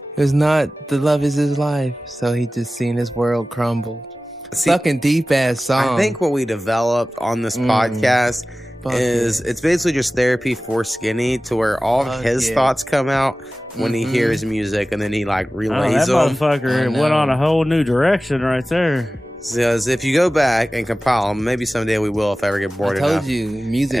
It was not the love is his life. So he just seen his world crumble. fucking deep ass song. I think what we developed on this Mm. podcast Fuck is it's basically just therapy for Skinny to where all Fuck his yeah. thoughts come out when he Mhm. hears music and then he like Oh, relays that them. motherfucker went on a whole new direction right there. Says if you go back and compile them, maybe someday we will if I ever get bored I told enough. you, music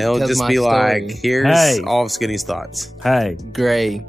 It'll tells just my be story. like, here's Hey. all of Skinny's thoughts. Hey, Grey.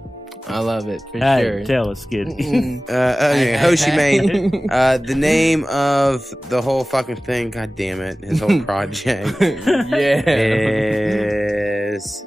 I love it for hey, sure. tell us, kid. Uh, okay, Hoshi Mane. Uh, the name of the whole fucking thing, god damn it, his whole project yeah. is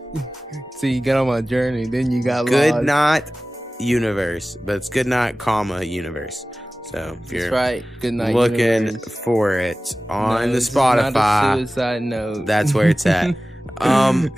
See, you got on my journey, then you got Good lost. Night Universe, but it's Good Night, comma Universe. So if you're That's right. Good night. looking universe. for it on No, the this not a Spotify, suicide note. that's where it's at. um,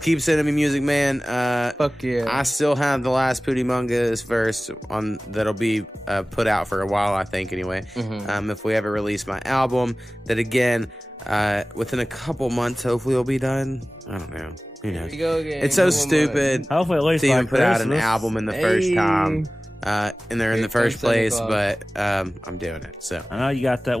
keep sending me music, man. Uh, Fuck yeah. I still have the last Pootie Mungus verse on that'll be uh, put out for a while, I think. Anyway, Mhm. um, if we ever release my album, that again, uh, within a couple months, hopefully it'll be done. I don't know. Who knows? we go again. It's so One stupid Hopefully, at least to even put out an album in the first time. Uh, and they're in the first place, but um, I'm doing it. So I know you got that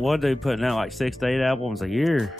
one dude putting out like six to eight albums a year.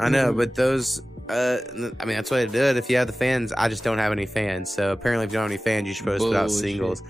I know, but those, uh, I mean, that's what I did. If you have the fans, I just don't have any fans. So apparently, if you don't have any fans, you're supposed to put out Bullshit. singles.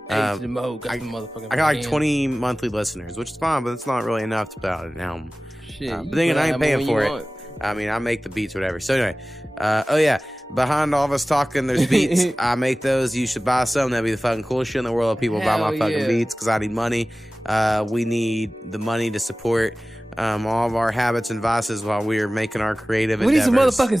Um, to the mo, got I, the motherfucking I got like fans. 20 monthly listeners, which is fine, but it's not really enough to put out an album. Shit, Uh, but then again, I ain't paying for it. want. I mean, I make the beats, whatever. So anyway, uh, oh yeah, behind all of us talking, there's beats. I make those. You should buy some. That'd be the fucking coolest shit in the world. If people buy my fucking yeah. beats because I need money. Uh, we need the money to support um, all of our habits and vices while we are making our creative We need some motherfucking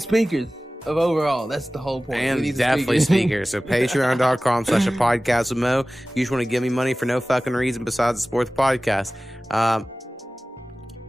speakers of overall. That's the whole point. We And need some definitely speakers. speakers. So patreon.com slash a podcast with Mo. If you just want to give me money for no fucking reason besides to support the podcast. Um,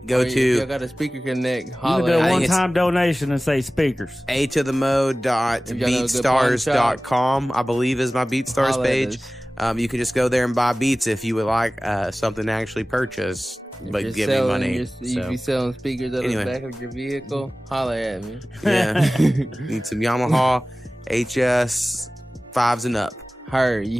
go Or to you got a speaker connect. You can Holla do a one time donation and say speakers. a to the mo dot If y'all know a good pawn beatstars.com i believe is my beatstars Holla page um, you can just go there and buy beats if you would like uh, something to actually purchase If but you're me selling money. your- you so. be selling speakers at Anyway. the back of your vehicle. Holler at me. Yeah. Need some Yamaha HS fives and up. Heard you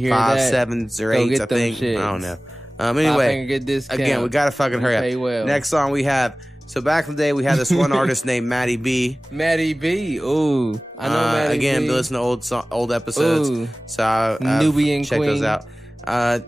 hear Five, that? sevens, or Go eights, I think. shits. I don't know. Um, anyway, finger good discount. again, we gotta fucking hurry up. well. Next song we have. So back in the day, we had this one artist named Mattie B. Mattie B. Ooh, I know Uh, Mattie again, B. listen to old so- old episodes. Ooh. So I, Nubian check those out. Uh,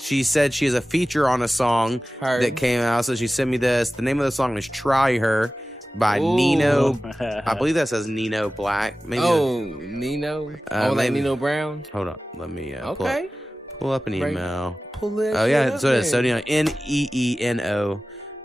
she said she has a feature on a song Heard. that came out. So she sent me this. The name of the song is "Try Her" by Ooh. Neeno. I believe that says Neeno Blak. Maybe. Oh, Neeno. Uh, oh, like Nino Brown. Hold on. Let me uh, pull, Okay. up, pull up an Right. email. Pull that Oh yeah, so it's so know N E E N O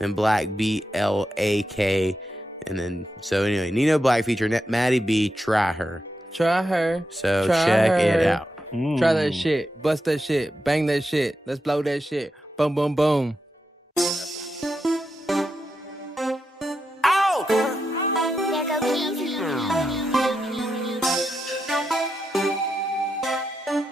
and Black B L A K and then so anyway Neeno Blak feature Mattie B try her. Try her. So Try check it her. Out. Try that mm. shit. Bust that shit. Bang that shit. Let's blow that shit. Boom, boom, boom.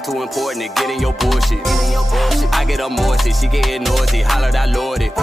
I'm too important to get in your bullshit. I get more shit, she getting noisy. Hollered, I lord it.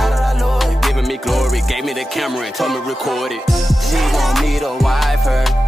Giving me glory, gave me the camera and told me record it. She want me to wife her.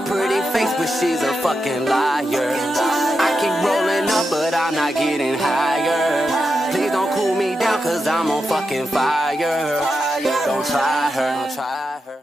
A pretty face, but she's a fucking liar. I keep rolling up, but I'm not getting higher. Please don't cool me down, cause I'm on fucking fire. Don't try her. Don't try her.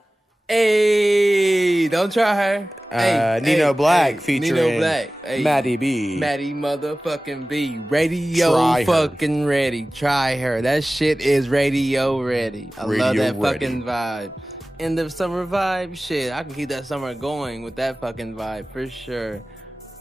Hey, don't try her. Uh, hey, Neeno hey, Blak hey, featuring Neeno Blak. Hey. Mattie B. Mattie motherfucking B. Radio Try her. fucking ready. Try her. That shit is radio ready. I love Radio that ready. fucking vibe. End of summer vibe. Shit, I can keep that summer going with that fucking vibe for sure.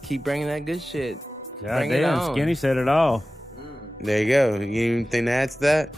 Keep bringing that good shit. God Bring it damn. Skinny said it all. Mm. There you go. You think that's that?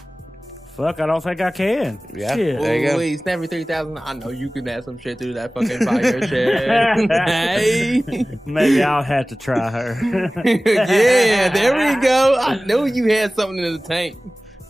Fuck, I don't think I can. Yeah, Shit. there you go. Wait, Snapper 3000. I know you can add some shit through that fucking fire shit. hey. Maybe I'll have to try her. yeah, there we go. I knew you had something in the tank.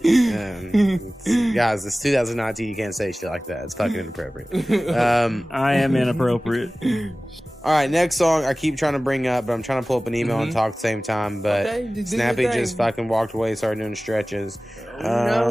Um, it's- guys, it's 2019. You can't say shit like that. It's fucking inappropriate. Um, I am inappropriate. all right, next song I keep trying to bring up, but I'm trying to pull up an email and Mhm. talk at the same time. But Okay, do Snappy just fucking walked away, started doing stretches. Uh,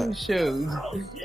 no shoes.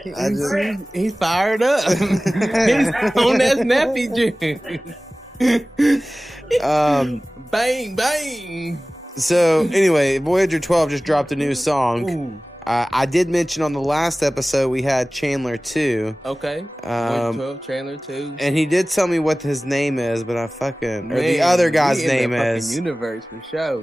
He's, just- he's, fired up. he's on that snappy juice. um, bang bang. So anyway, Voyager 12 just dropped a new song. Uh, I did mention on the last episode we had Chandler 2. Okay. Um, 12 trailer too. And he did tell me what his name is, but I fucking or the other guy's we in the name fucking is universe for sure.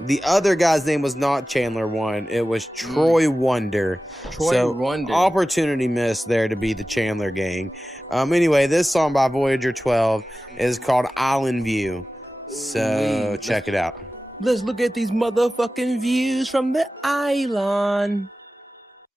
the other guy's name was not Chandler One. It was Troy Wonder. Mm. Troy so Wonder. Opportunity missed there to be the Chandler gang. Um. Anyway, this song by Voyager 12 is called Island View. So check it out. Let's look at these motherfucking views from the island.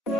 On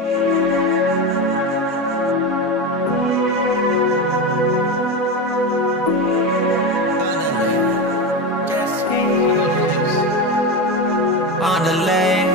the lane,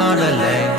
on the lane.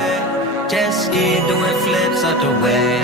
Jet ski doing flips out the way.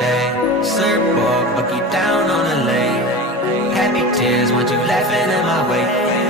Hey, surfboard, bucky down on the lane. Happy tears want you laughing in my way.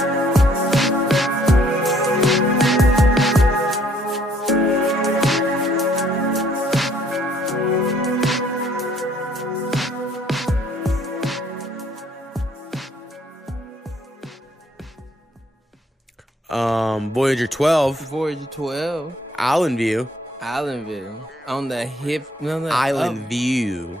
Island View. Island View. On the hip. No, no, Island up. View.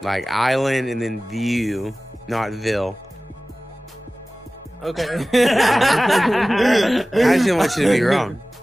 Like island and then view, not Ville. Okay. I just didn't want you to be wrong.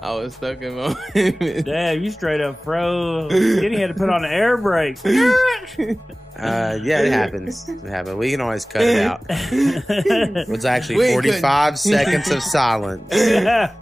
I was stuck in my. Damn, you straight up froze. Then he had to put on the air brakes. Uh, yeah, it happens. It happens. We can always cut it out. It was actually We 45 good. seconds of silence. We'll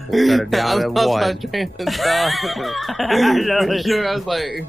cut it down I at lost my one. train of thought. For sure, I was like,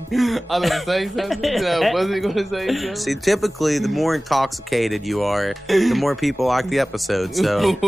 I was gonna say something. I wasn't gonna say something. See, typically, the more intoxicated you are, the more people like the episode. So,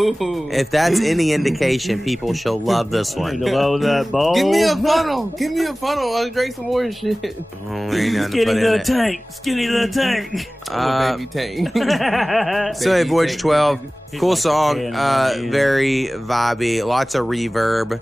if that's any indication, people shall love this one. Below that bowl. Give me a funnel. Give me a funnel. I'll drink some more shit. Oh, there ain't nothing to Skinny little tank. Skinny little tank. I'm a Uh, baby tank. So, hey, Voyage 12, cool song. Uh, very vibey. Lots of reverb.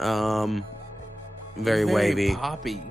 Um, very, Very wavy. poppy.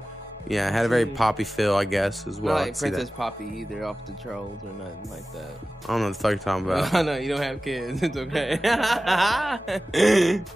Yeah, it had a very poppy feel, I guess, as well. Not I like can see that. Princess Poppy either, off the trolls or nothing like that. I don't know what the fuck you're talking about. I know you don't have kids. It's okay.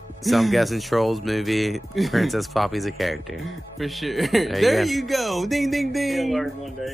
so I'm guessing Trolls movie. Princess Poppy's a character. For sure. There you go. you go. Ding ding ding.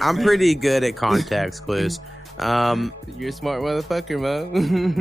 I'm pretty good at context clues. Um, You're a smart motherfucker, Mo.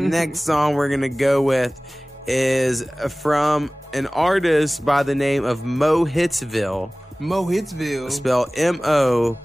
next song we're gonna go with is from an artist by the name of Mohitsville. Mo Hitsville. Spell M O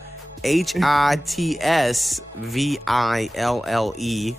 H I T S V I L L E.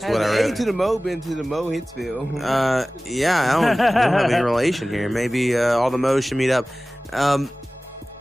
What I an A read. to the Mo been to the Mohitsville. Uh, yeah, I don't, I don't have any relation here. Maybe uh, all the Mo's should meet up. Um,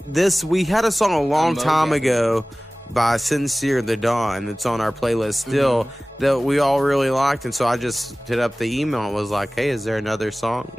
this we had a song a long time ago by Sincere the Dawn that's on our playlist still that we all really liked, and so I just hit up the email and was like, "Hey, is there another song?"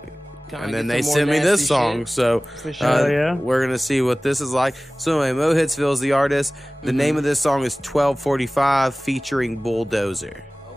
Can I and then they sent me this song, shit? so For sure. uh, yeah? we're gonna see what this is like. So anyway, Mohitsville is the artist. The Mm-hmm. name of this song is twelve forty five, featuring Bulldoza.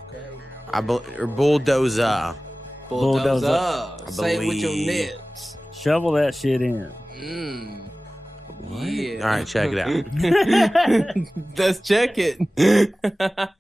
Okay, I be- or Bulldoza. Bulldoza. I Say it with your believe. nits. Shovel that shit in. Mm. Yeah. All right, check it out. Let's check it.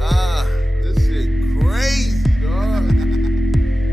Ah, this shit crazy, dog.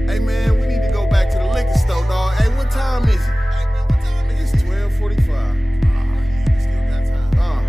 hey man, we need to go back to the liquor store, dog. Hey, what time is it? Hey man, what time is it? It's twelve forty-five. Uh,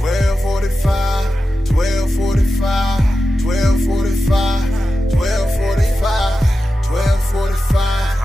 1245, 1245, 1245, 1245, 1245,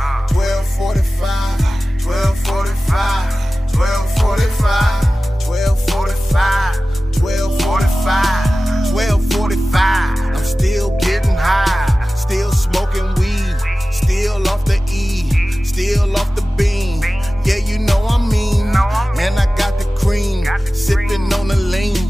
1245, 1245, 1245, 1245, 1245, 1245. I'm still getting high, still smoking weed, still off the E, still off the bean. Yeah, you know I mean. Man, I got the cream, sipping on the lean.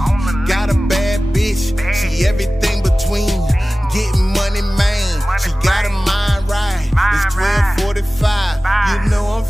Got a bad bitch, she everything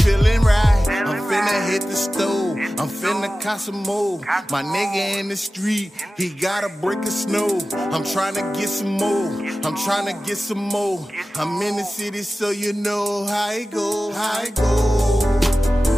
feeling right. I'm finna hit the stove. I'm finna cop some more. My nigga in the street, he got a brick of snow. I'm trying to get some more. I'm trying to get some more. I'm in the city, so you know how it go. How it go.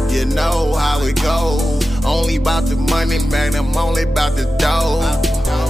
You know how it go. Only about the money, man. I'm only about the dough.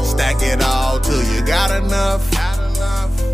Stack it all till you got enough.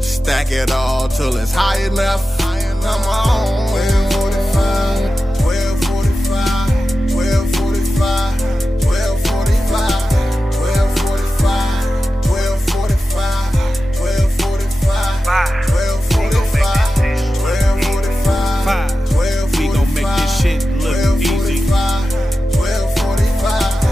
Stack it all till it's high enough. Not my own. Waiting 45.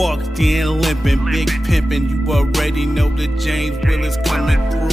Walked in limping, big pimpin'. You already know the James Willis coming through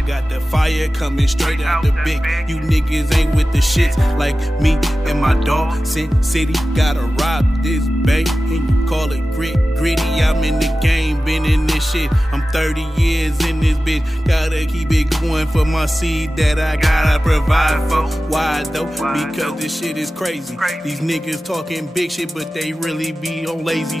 I got the fire coming straight out the big. You niggas ain't with the shits like me and my dog. Sin City gotta rob this bank and you call it grit gritty. I'm in the game, been in this shit. I'm 30 years in this bitch. Gotta keep it going for my seed that I gotta provide for. Why though? Because this shit is crazy. These niggas talking big shit, but they really be on lazy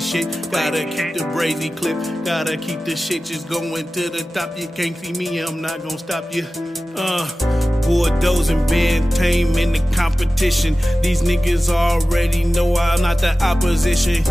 shit. Gotta keep the brazy clip. Gotta keep the shit just going to the top. You can't see me, I'm not gonna stop you. Uh, bulldozing, being tame in the competition. These niggas already know I'm not the opposition.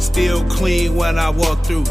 Still clean when I walk through.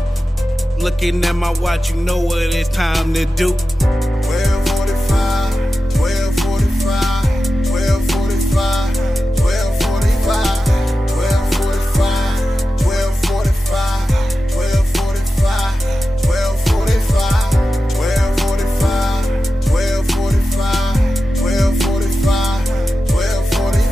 Looking at my watch, you know what it's time to do.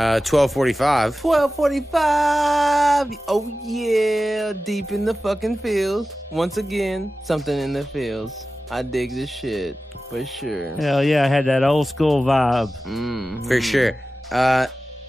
Uh, 1245. 1245. Oh yeah, deep in the fucking fields. Once again, something in the fields. I dig this shit for sure. Hell yeah, I had that old school vibe. Mm. For sure. Uh,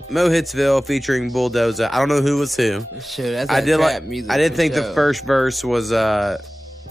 Mohitsville featuring Bulldoza. I don't know who was who. Sure, that's I did trap like. music I did for think the first verse was uh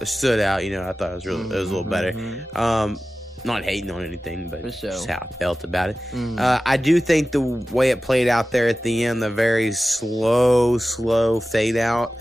stood out. You know, I thought it was really it was a little better. Mhm. Um, not hating on anything, but sure. just how I felt about it. Mhm. Uh, I do think the way it played out there at the end, the very slow, slow fade out,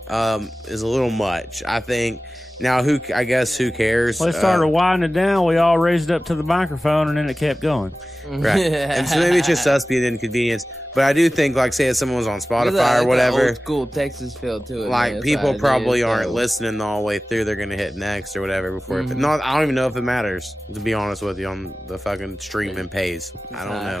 um, is a little much. I think now who I guess who cares? Well, it started Uh, winding down. We all raised up to the microphone, and then it kept going. right. and so maybe it's just us being inconvenienced. But I do think, like, say if someone was on There's a- Spotify like or whatever, Old school Texas feel to it. like That's people how probably aren't though. listening the whole way through. They're gonna hit next or whatever before. Mhm. It, not, I don't even know if it matters to be honest with you on the fucking stream and pays. I don't How- know.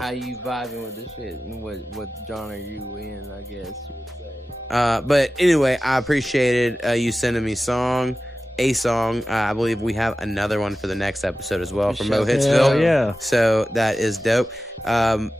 how you vibing with this shit and what what genre you in. I guess you would say. Uh, but anyway, I appreciated uh, you sending me song, a song. Uh, I believe we have another one for the next episode as well from. Mohitsville. Hell yeah. So that is dope. Um,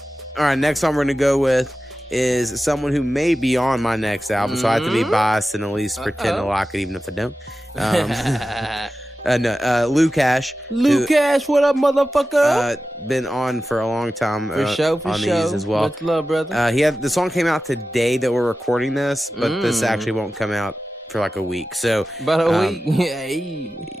all right, next song we're gonna go with is someone who may be on my next album, so I have to be Mhm. biased and at least pretend to Uh-oh. like it, even if I don't. Um, uh, no, uh, LuCa$h. who, Cash, what up, motherfucker? uh, been on for a long time For uh, sure, for on sure. these as well. Much love, brother. Uh, he had the song came out today that we're recording this, but this Mm. actually won't come out for like a week. So About a um, week. Hey.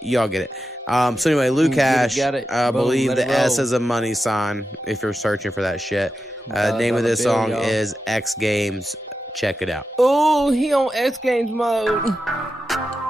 y'all get it. Um, so anyway, Lou get it, Cash, got it. I Boom, believe the S is a money sign if you're searching for that shit. Uh, name of this bill, song y'all. is X Games. Check it out. Oh, he on X Games mode.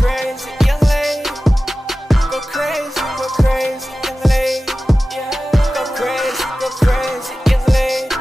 crazy, young lady. Go crazy, go crazy, young lady. Go crazy, go crazy, young lady.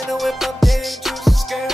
The whip, dangerous, girl.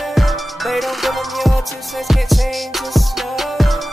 They don't give two cents, can't change us, no.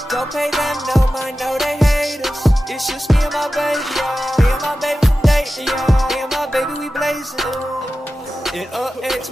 Don't pay them no mind, no they hate us. It's just me and my baby,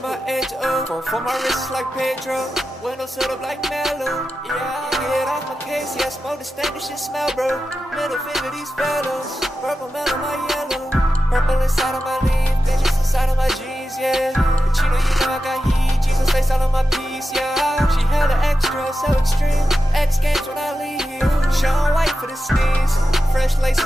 my edge up. From my wrist like Pedro. Windows set up like Mellow. Yeah, get off my case. Yeah, smoke the. This shit smell, bro. Middle finger these fellas. Purple mellow my yellow. Purple inside of my leaf. Bitches inside of my G's, yeah. But you know, you know I got heat. Jesus face all on my piece, yeah. She had an extra, so extreme. X games when I leave. Shaun White for the sneeze. Fresh laces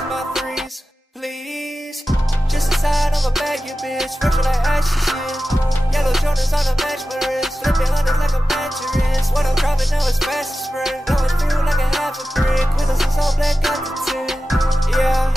my threes. Please. Just inside of a bag, you bitch. Virtual like ashy shit. Yellow Jordans on a match my wrist. Flipping hundreds like a mattress. What I'm dropping now is fast as spray. Going through like a half a brick. Windows is all black, got the tin. Yeah.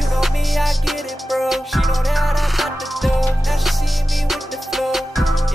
You know me, I get it, bro. She know that I got the dough. Now she see me with the flow.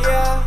Yeah.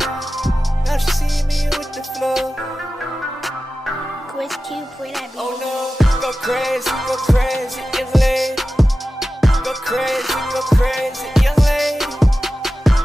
Now she see me with the flow. Quiz Cube, that oh beat Oh no, go crazy, go crazy. Go crazy, go crazy, young lady.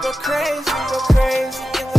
Go crazy, go crazy, young lady.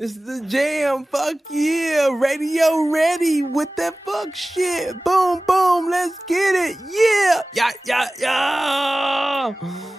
It's the jam. Fuck yeah. Radio ready with that fuck shit. Boom, boom. Let's get it. Yeah. Yeah, yeah, yeah.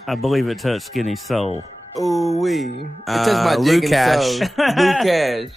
I believe it touched Skinny's soul. Ooh, wee. It Uh, touched my Luke jigging Cash. soul. Luke Cash.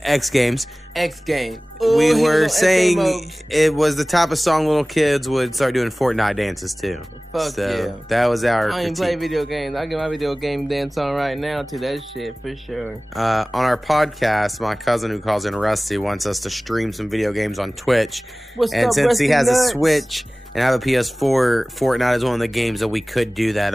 X Games. X game. Ooh, we were saying it was the type of song little kids would start doing Fortnite dances too. Fuck so yeah. that was our I ain't play video games. I get my video game dance on right now to that shit for sure. Uh, on our podcast, my cousin who calls in Rusty wants us to stream some video games on Twitch. What's and up, since he has Nuts? a Switch and I have a PS4, Fortnite is one of the games that we could do that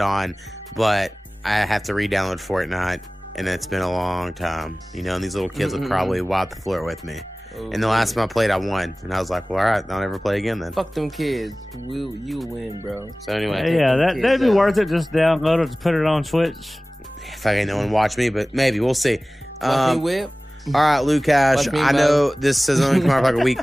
on, but I have to re-download Fortnite, and it's been a long time. You know, and these little kids would probably wipe the floor with me. Oh, and the last time I played, I won, and I was like, "Well, all right, I'll never play again then." Fuck them kids. You, you win, bro. So anyway, yeah, that that'd be out. worth it. Just download it to put it on Twitch. if I ain't no one watch me, but maybe we'll see. Watch me Um, whip. All right, Luke Cash. I know this has only come out like a week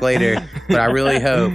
later, but I really hope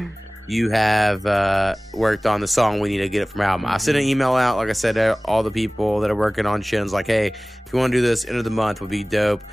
you have uh, worked on the song. We need to get it from album. I sent an email out, like I said, to all the people that are working on shins, like, hey, if you want to do this, end of the month would be dope.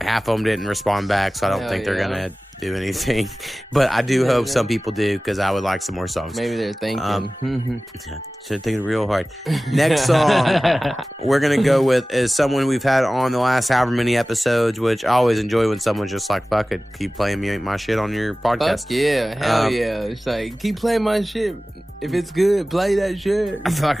Half of them didn't respond back, so I don't Hell think they're yeah. gonna do anything. But I do Yeah, hope yeah. some people do because I would like some more songs. Maybe they're thinking. Um, Should think real hard. Next song we're gonna go with is someone we've had on the last however many episodes, which I always enjoy when someone's just like, "Fuck it, keep playing me my shit on your podcast." Fuck yeah. Hell Um, yeah. It's like, keep playing my shit. If it's good, play that shit. I feel like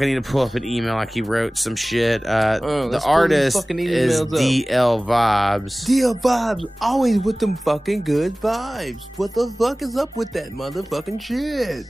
I need to pull up an email like he wrote some shit. Uh, Oh, the let's pull these artist fucking is emails up. D.L. Vibez. D.L. Vibez, always with them fucking good vibes. What the fuck is up with that motherfucking shit?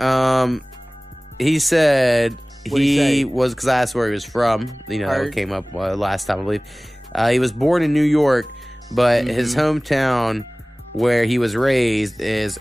Um, he said What'd he, he say? was because I asked where he was from. You know, Heard. it came up uh, last time I believe. Uh, he was born in New York, but his Mm-hmm. hometown where he was raised is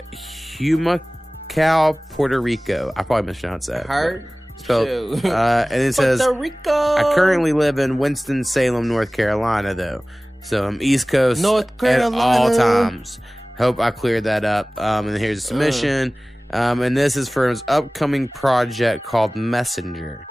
Humacao, Puerto Rico. I probably mispronounced that. Heard? So, uh, and it says Puerto Rico. I currently live in Winston Salem, North Carolina, though. So I'm East Coast North at all times. Hope I cleared that up. Um, and here's a submission. Um, and this is for his upcoming project called Messenger.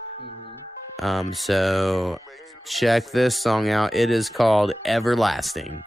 Um, so check this song out. It is called Everlasting.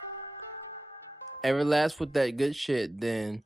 Everlast with that good shit, then.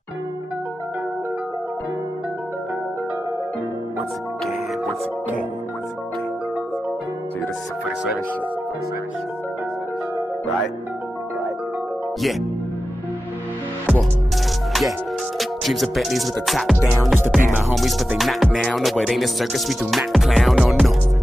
This is 47 shit. 47 shit. Right? Right? Yeah. Whoa. Yeah. Dreams of Bentleys with the top down. Used to be my homies, but they not now. No, it ain't a circus. We do not clown. Oh, no, no.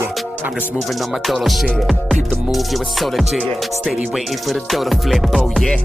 Yeah. I'm just moving on my dolo shit. Peep the move, yo, it's so legit. Steady waiting for the dough to flip. Oh, yeah.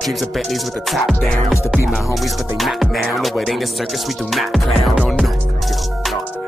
Dreams of Bentleys with the top down. Used to be my homies, but they not now. No, it ain't a circus. We do not clown. No, no.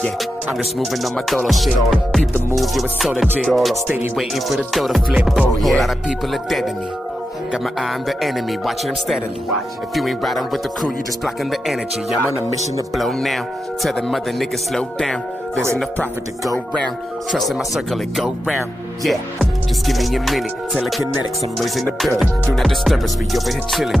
Yeah, I'm just moving on my dolo shit. Peep the move, yo, it's so legit. Steady waiting for the dough to flip. Oh, yeah. Whole lot of people are dead to me. Got my eye on the enemy, watching them steadily. If you ain't riding with the crew, you just blocking the energy. I'm on a mission to blow now. Tell the mother niggas slow down. There's enough profit to go round. Trust in my circle, it go round. Yeah. Just give me a minute. Telekinetics, I'm raising the building. Do not disturb us, we over here chilling.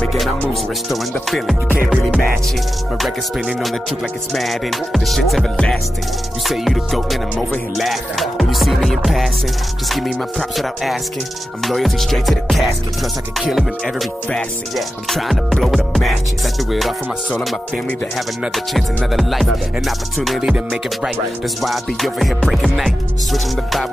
Making our moves, restoring the feeling. You can't really match it. My record spinning on the juke like it's Madden. The shit's everlasting. You say you the goat, and I'm over here laughing. You see me in passing, just give me my props without asking. I'm loyalty straight to the casket. Plus, I can kill him in every facet. I'm trying to blow with the matches. I do it all for my soul and my family to have another chance, another life. An opportunity to make it right. That's why I be over here breaking night. Switching the vibe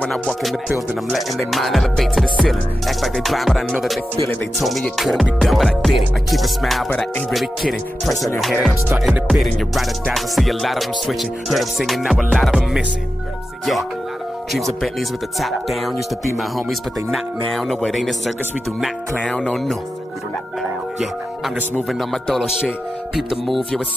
when I walk in the building. I'm letting their mind elevate to the ceiling. Act like they blind, but I know that they feel it. They told me it couldn't be done, but I did it. I keep a smile, but I ain't really kidding. Price on your head and I'm starting to bid. And your ride or dies, I see a lot of them switching. Heard them singing, now a lot of them missing. Yeah. Dreams of Bentleys with the top down. Used to be my homies, but they not now. No, it ain't a circus, we do not clown. Oh, no, no. Yeah, I'm just moving on my dolo shit. Peep the move, yo, it's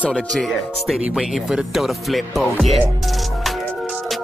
so legit. Steady waiting for the dough to flip. Oh, yeah.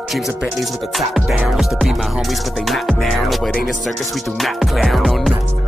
Dreams of Bentleys with the top down. Used to be my homies, but they not now. No, it ain't a circus, we do not clown. No, no.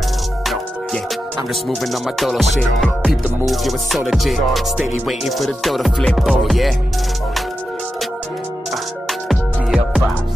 Yeah, I'm just moving on my dolo shit. Peep the move, yo, it's so legit. Steady waiting for the dough to flip. Oh, yeah. Uh, D.L. Vibez.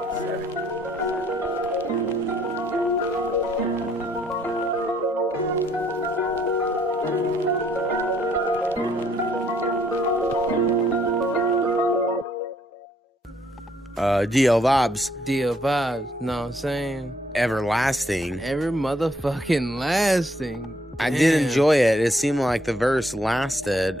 Uh, D.L. Vibez, Deal vibes. Know what I'm saying? Everlasting. Every motherfucking lasting. I did enjoy it. It seemed like the verse lasted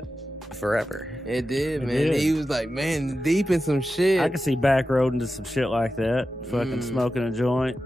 forever. It did, It man. did. He was like, man, deep in some shit. I could see back road into some shit like that. Fucking Mm. smoking a joint.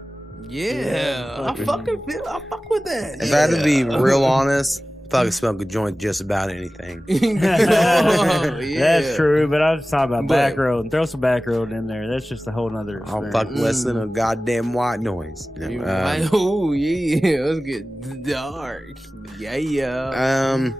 yeah, I fucking- fucking feel. I fuck with that. If I had to be real honest, fucking smoke a joint just about anything. Oh, yeah. That's true, but I was talking about But- back road and throw some back road in there. That's just a whole nother. I'll experience. fuck than a goddamn white noise. No, You right. Oh yeah, let's get dark. Yeah, yeah. Um.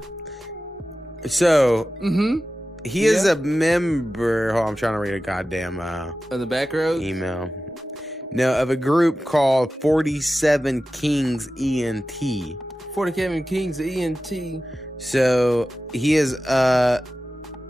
So mm-hmm. he is Yeah. a member. Oh, I'm trying to read a goddamn uh, Of the back road. email. No, of a group called 47 Kings ENT. Forty Kevin King's ENT. So he is uh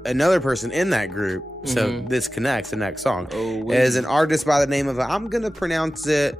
another person in that group. So Mhm. this connects the next song. Oh, Is an artist by the name of I'm gonna pronounce it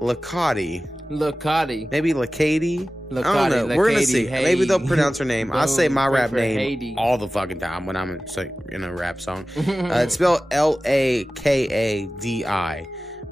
LaKadi. LaKadi. Maybe LaKadi. I don't LaKadi, know. We're gonna see. hey. Maybe they'll pronounce her name. I say my rap name Haiti. all the fucking time when I'm in, in a rap song. uh, it's spelled L A K A D I,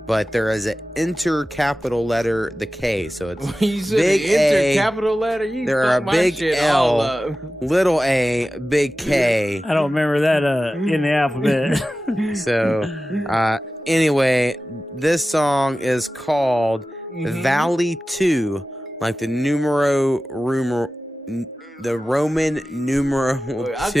but there is an inter capital letter, the K. So it's big enter A. capital letter. You There are a big L, little A, big K. I don't remember that uh, in the alphabet. So, uh, anyway, this song is called Mhm. Valley 2, like the numero, rumor, n- the Roman numeral Wait, I got 2.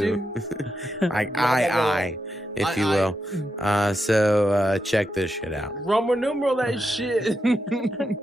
you. like I, I, if I, you I. will. Uh, so, uh, check this shit out. Roman numeral that shit.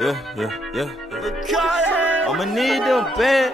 Yeah, yeah, yeah. I'ma need them bad.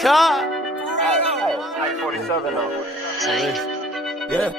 Car. I 47 though. Yeah, Yeah,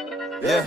yeah.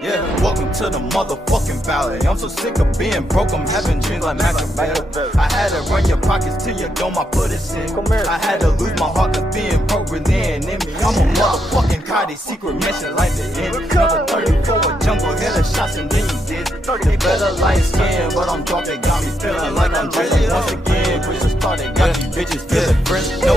Yeah, welcome to the motherfucking valley. I'm so sick of being broke, I'm having dreams like Machiavelli. I had to run your pockets till your dome, I put it in. I had to lose my heart cause being broke really in me. I'm a motherfucking Cardi, secret mission like the end. Another 34 jungle, hit shots and then you did. They better light skin, but I'm drunk, they got me feeling like I'm drinking once again. Christmas started, got these bitches feeling fresh. No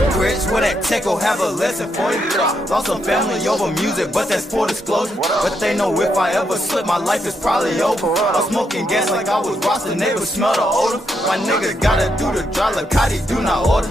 regrets, where that will have a lesson for you. Lost some family over music, but that's for disclosure. But they know if I ever slip, my life is probably over. I'm smoking gas like I was Boston, they would smell the odor. My niggas gotta do the dry, LaKadi do not order.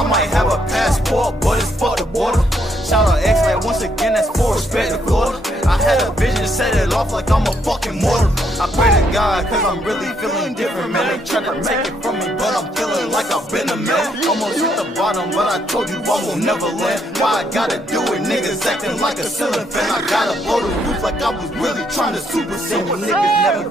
I might have a passport, but it's for the border. Shout out X like once again, that's for respect to Florida. I had a vision, set it off like I'm a fucking mortar. I pray to God, cause I'm really feeling different, man. They try to take it from me, but I'm feeling like I've been a man. Almost hit the bottom, but I told you I will never land. Why I gotta do it, niggas acting like a ceiling fan. I gotta blow the roof like I was really trying to super sing. Niggas never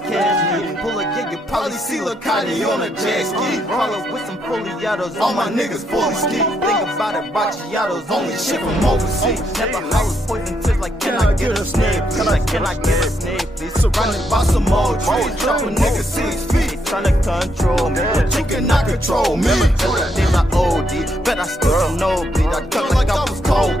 catch me. Pull a gig, you probably see LaKadi on a jet ski. Roll with some foliatos, all my niggas fully ski. Think about it, Bacciatos, only shit from overseas. Never hollers, poison tips like, can I get a snake? Please, like, can I get a snake? Please, surrounded by some more trees. Drop a nigga six feet. Tryna control me, but you cannot control me. Days I OD, bet I still can no bleed. I duck like I was cold,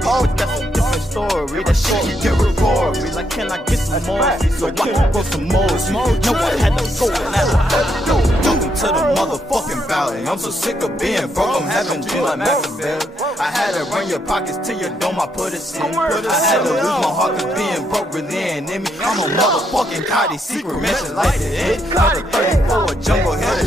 but that's different story. That shit get rewarded. Like, can I get some more? So I can grow some more. No one had to go and ask Welcome to the motherfucking valley. I'm so sick of being broke. I'm having dreams like Machiavelli. I had to run your pockets to your dome. I put it in. I had to lose my heart cause being broke really ain't in me. I'm a motherfucking Cardi secret mission like the end. Another 34 jungle hit the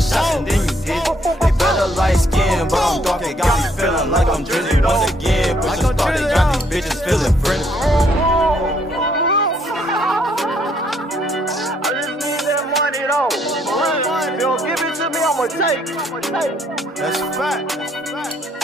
shots and then you did. They better light skin, but I'm dark. They got me feeling like I'm drizzling once again. Bitches started, got these bitches feeling friendly. That's a fact. That's a fact.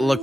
Look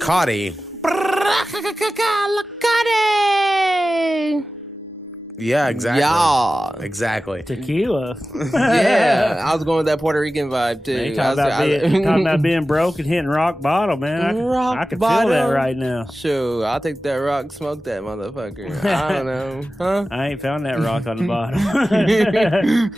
Yeah, exactly. Yeah. Exactly. Tequila. yeah, I was going with that Puerto Rican vibe too. Man, you talking about, being, talking about being broke and hitting rock bottom, man. I, can- Rock I can feel that right now. Sure, I'll take that rock, smoke that motherfucker. I don't know, huh? I ain't found that rock on the bottom.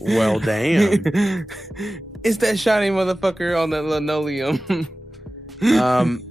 Well, damn. It's that shiny motherfucker on that linoleum. Um,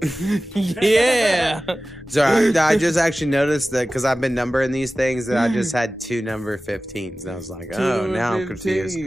yeah. So I, I just actually noticed that because I've been numbering these things that I just had two number 15s. And I was like, oh, Two now I'm confused.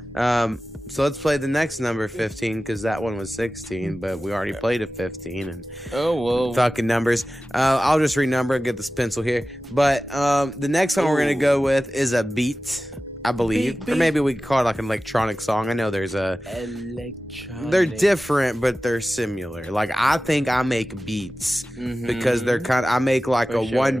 Um, so let's play the next number 15 because that one was 16, but we already played a 15 and Oh whoa. fucking numbers. Uh, I'll just renumber and get this pencil here. But um, the next song we're gonna go with is a beat, I believe, Beat, or maybe we could call it like an electronic song. I know there's a. Electronic. They're different, but they're similar. Like I think I make beats because they're kind. of I make like Mm-hmm. For a sure. one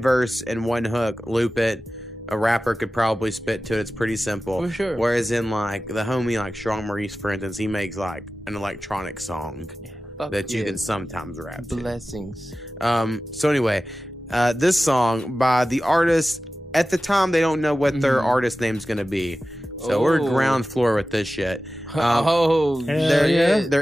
verse and one hook, loop it. A rapper could probably spit to it. It's pretty simple. For sure. Whereas in like the homie like Strong Maurice, for instance, he makes like an electronic song Fuck that you yeah. can sometimes rap. to. Blessings. Um, so anyway, uh, this song by the artist at the time they don't know what their artist name's gonna be. So we're Mm-hmm. Oh. ground floor with this shit. Um, oh, they're yeah. they're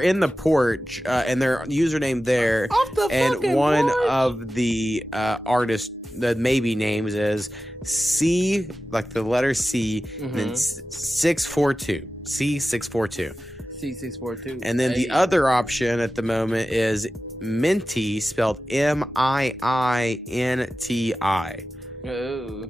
in the porch uh, and their username there the and one porch. of the uh, artist the maybe names is C like the letter C and then Mhm. six four two C six four two. C642. And then the other option at the moment is Miinti, spelled M I I N T I. Oh.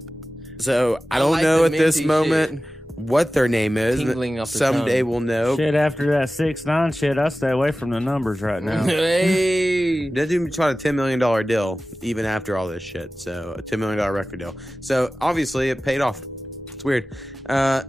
So I I don't like know at this Miinti moment what their name is. Tingling off Someday tongue. we'll know. Shit, after that six nine shit, I stay away from the numbers right now. hey. That dude tried a ten million dollar deal even after all this shit. So a ten million dollar record deal. So obviously it paid off. It's weird. Uh,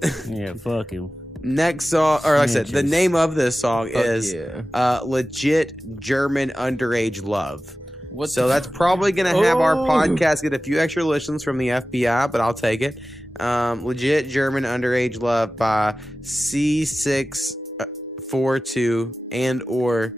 yeah, fuck him. next song, or like I said, the name of this song Fuck is yeah. uh, legit German underage love. What so the- that's probably going to have our Oh. podcast get a few extra listens from the FBI, but I'll take it. Um, legit German underage love by C642 and or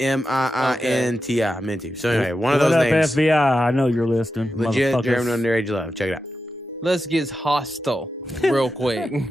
M I I N T I Miinti. So anyway, one of What those up, names. FBI? I know you're listening. Legit. German underage love. Check it out. Let's get hostile real quick.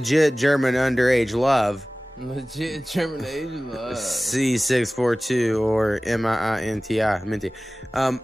legit German underage love. Legit German Asian love. C642 or M I I N T I. Minty. Um,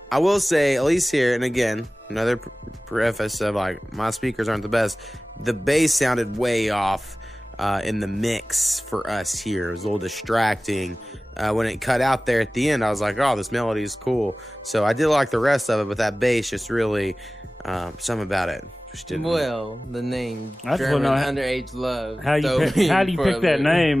I will say, at least here, and again, another pr- preface of like, my speakers aren't the best. The bass sounded way off uh, in the mix for us here. It was a little distracting. Uh, when it cut out there at the end, I was like, oh, this melody is cool. So I did like the rest of it, but that bass just really, um, something about it. Just didn't. Well, the name I just German wanna know how- underage love. How you pick, how do you pick that loop. name,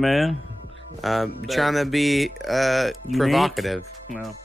man? Um, trying to be uh, Unique? provocative. No.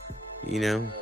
You know,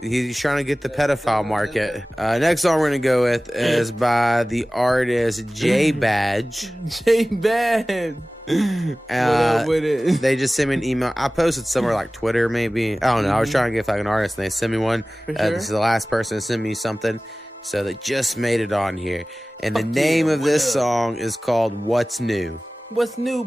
he's trying to get the pedophile market. Uh, next song we're gonna go with is by the artist J Badge. J Bad. Uh, up with it? They just sent me an email. I posted somewhere like Twitter, maybe. I don't know. I was Mhm. trying to get like an artist, and they sent me one. For Uh, this is the last person to send me something, so they just made it on here. And the oh, Fuck name yeah, of this up? song is called "What's New." What's new,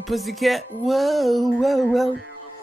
pussycat? Whoa, whoa, whoa.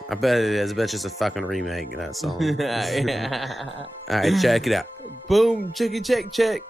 I bet it is. I bet it's just a fucking remake of that song. All right, check it out. Boom, checky, check, check.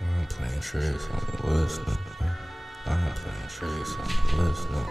I'm playing tricks on the what's new. I'm playing tricks on the what's new.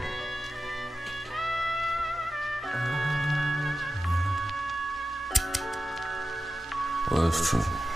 What's true?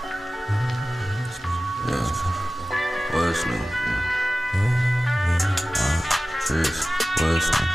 Yeah. What's new? Uh, tricks. What's new?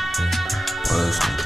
What's new?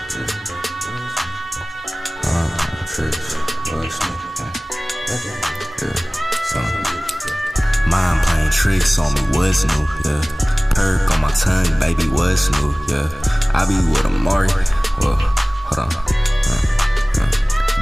Uh, tricks. What's new? Yeah. Son. Mind playing tricks on me, what's new? Yeah. Perk on my tongue, baby, what's new? Yeah. I be with a Mari. Well, hold on. Uh, uh,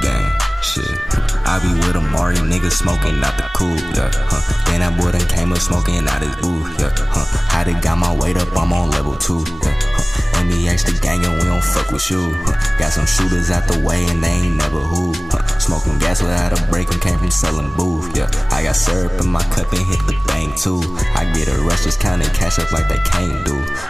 gang, shit. I be with a Mari, nigga smoking out the cool, yeah. Huh. Then that boy done came up smoking out his booth, yeah. Huh. Had to got my weight up, I'm on level two, yeah. Huh. MEX the gang and we don't fuck with you. Huh. Got some shooters out the way and they ain't never who. Huh. Smoking gas without a break and came from selling booth, yeah. I got syrup in my cup and hit the thing too. I get a rush, just counting cash up like they can't do.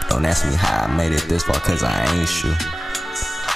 Don't ask me how I made it this far, cause I ain't sure.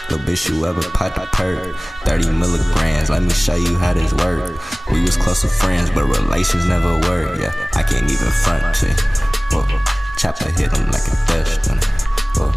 Little bitch, you ever popped a perk? 30 milligrams, let me show you how this work. We was close to friends, but relations never work. Yeah, I can't even front shit. Whoa, chopper hit him like a Dutchman. Whoa,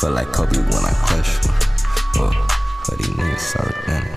feel like Kobe when I clutch him. Whoa, hoodie niggas sorry then.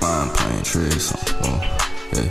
Mind playing tricks on, whoa, yeah.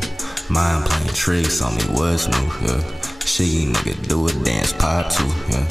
Mind playing tricks on me, what's new, yeah. Shiggy nigga do a dance pop too, yeah.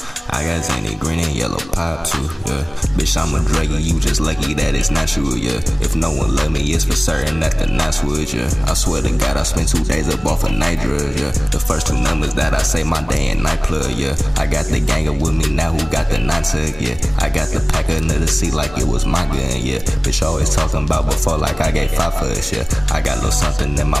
I got Zanny green and yellow pop too, yeah. Bitch, I'm a druggie, you just lucky that it's natural, yeah. If no one love me, it's for certain that the nights would, yeah. I swear to God, I spent two days up off of night yeah. The first two numbers that I say my day and night plug, yeah. I got the gang up with me now who got the nine yeah. I got the pack under the seat like it was my gun, yeah. Bitch, always talking about before like I gave five for us, yeah. I got a little something in my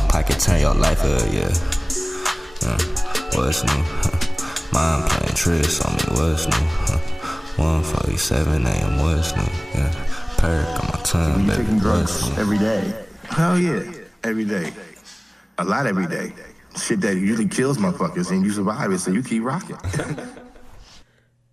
pocket, turn your life up, yeah. Uh, what's new? Huh. Mind playing tricks on me, what's new? Huh. 147 a.m. what's new? Yeah. Perk on my tongue, You baby, taking what's drugs new? every day? Hell yeah, every day. A lot every day. Shit that usually kills motherfuckers and you survive it, so you keep rocking.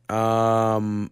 Um,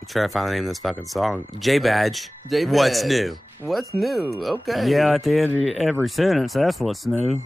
I'm trying to find the name of this fucking song. J Badge. J Badge. What's new? What's new? Okay. Yeah, at the end of every sentence, that's what's new.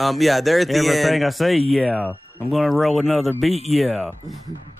Um, yeah, they're at the Everything end. I say, yeah. I'm gonna roll another beat, yeah.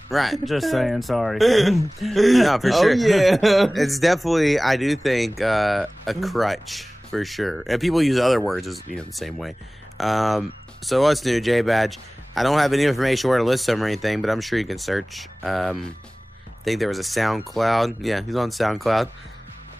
Right. Just saying, sorry. no, for Oh, sure. yeah. it's definitely, I do think, uh, a crutch for sure. And people use other words as you know the same way. Um, so what's new, J Badge? I don't have any information where to list them or anything, but I'm sure you can search. Um, I think there was a SoundCloud. Yeah, he's on SoundCloud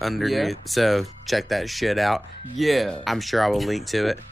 underneath. So check that shit out. Yeah. I'm sure I will link to it.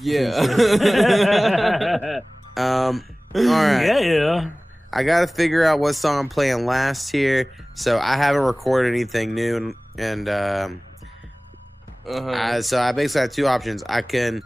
Yeah. um. All right. Yeah, yeah. I gotta figure out what song I'm playing last here. So I haven't recorded anything new, and, and um, Uh-huh. I- so I basically have two options. I can.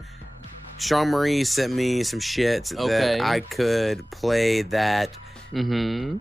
Strong Maurice sent me some shit Okay. that I could play that. Mm-hmm.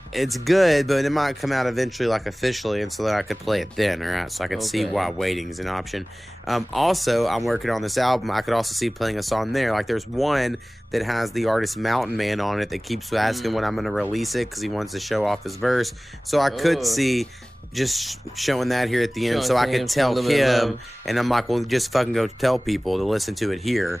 It's good, but it might come out eventually, like officially, and so that I could play it then, all right? So I could see why waiting is an option. Um, also, I'm working on this album. I could also see playing a song there. Like, there's one that has the artist Mountain Man on it that keeps asking when I'm going to release it because he wants to show off his verse. So I could Oh. see just showing that here at the end, Showing so I could tell little bit of him, and I'm like, well, just fucking go tell people to listen to it here,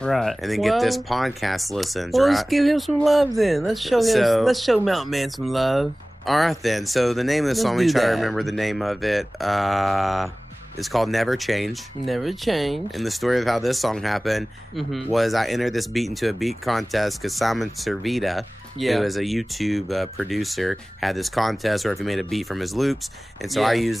right? And then get this podcast listened. Well, right? let's give him some love then. Let's show him. So- let's show Mountain Man some love. All right then. So the name of the Let's song, let do me try to remember the name of it. Uh, it's called "Never Change." Never change. And the story of how this song happened Mhm. was I entered this beat into a beat contest because Simon Servita, Yeah. who is a YouTube uh, producer, had this contest where if he made a beat from his loops, and so Yeah. I used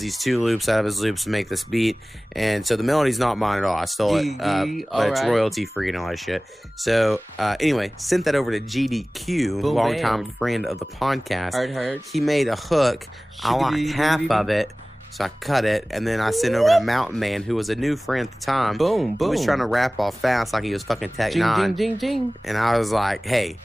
these two loops out of his loops to make this beat. And so the melody's not mine at all. I stole it, uh, but it's alright. royalty free and all that shit. So uh, anyway, sent that over to GDQ, Boom, longtime bam. friend of the podcast. Heard, heard. He made a hook. I Shiggity, half of it. So I cut it, and then I sent it over to Mountain Man, who was a new friend at the time. Boom, boom. He was trying to rap off fast like he was fucking Tech ding, Nine. Ding, jing, jing. And I was like, hey,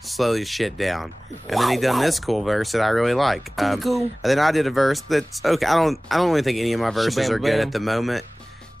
slow this shit down. And then he done this cool verse that I really like. Um, cool. And then I did a verse that's okay. I don't I don't really think any of my verses Shabam are good bam. at the moment.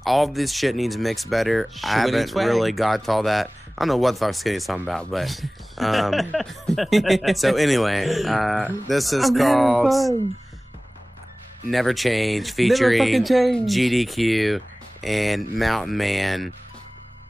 All this shit needs mixed better. I haven't swag. really got to all that. I don't know what the fuck Skinny's talking about, but um, so anyway, uh, this is I'm called fun. Never Change featuring fucking change. GDQ and Mountain Man.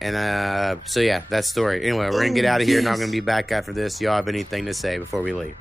And uh so yeah, that story. Anyway, we're gonna get Oh, out of here. yes. Not gonna be back after this. Y'all have anything to say before we leave?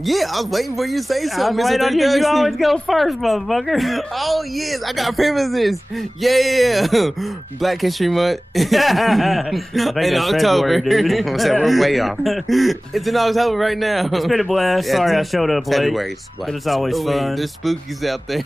Yeah, I was waiting for you to say something. waiting Mr. on you. You always go first, motherfucker. Oh yes, I got premises. Yeah, Black History Month. in October, February, dude. We're way off. it's in October right now. It's been a blast. Yeah, Sorry I showed up late. February's But it's always Oh, wait, fun. there's spookies out there.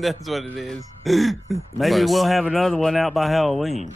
That's what it is. Maybe Close. we'll have another one out by Halloween.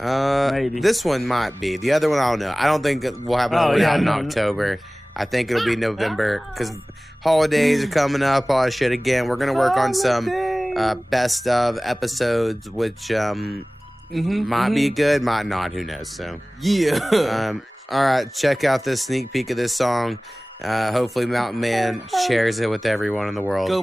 Uh, Maybe. this one might be. The other one, I don't know. I don't think that we'll have another Oh, one yeah, out in no, no. October. I think it'll be November because holidays are coming up. All that shit again. We're gonna work on some uh, best of episodes, which um might be good, might not. Who knows? So Yeah. um, all right, check out this sneak peek of this song. Uh, hopefully, Mountain Man shares it with everyone in the world. Go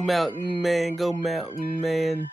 Mountain Man, go Mountain Man.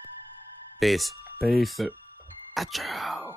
Peace. Peace. Outro.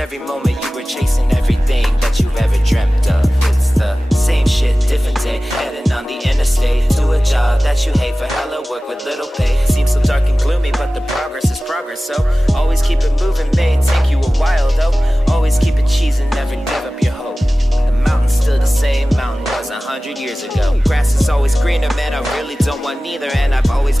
Every moment you were chasing everything that you've ever dreamt of. It's the same shit, different day. Heading on the interstate to a job that you hate for hella work with little pay. Seems so dark and gloomy, but the progress is progress. So always keep it moving, may take you a while though. Always keep it cheesing, never give up your hope. The mountain's still the same mountain was a hundred years ago. Grass is always greener, man. I really don't want neither, and I've always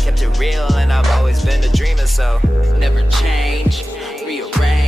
kept it real, and I've always been a dreamer. So Never change, rearrange,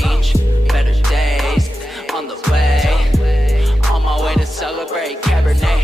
way. On my way to celebrate Cabernet.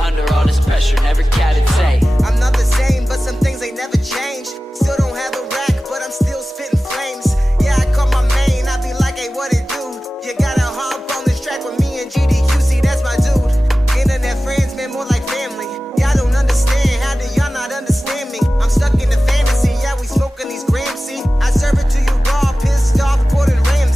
Under all this pressure, never cabbage say. I'm not the same, but some things ain't never changed. Still don't have a rack, but I'm still spitting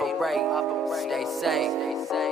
operate. Stay safe,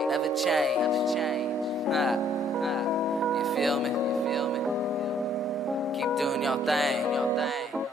never change. Huh. Ah, ah. You feel me? You feel me? Keep doing your thing.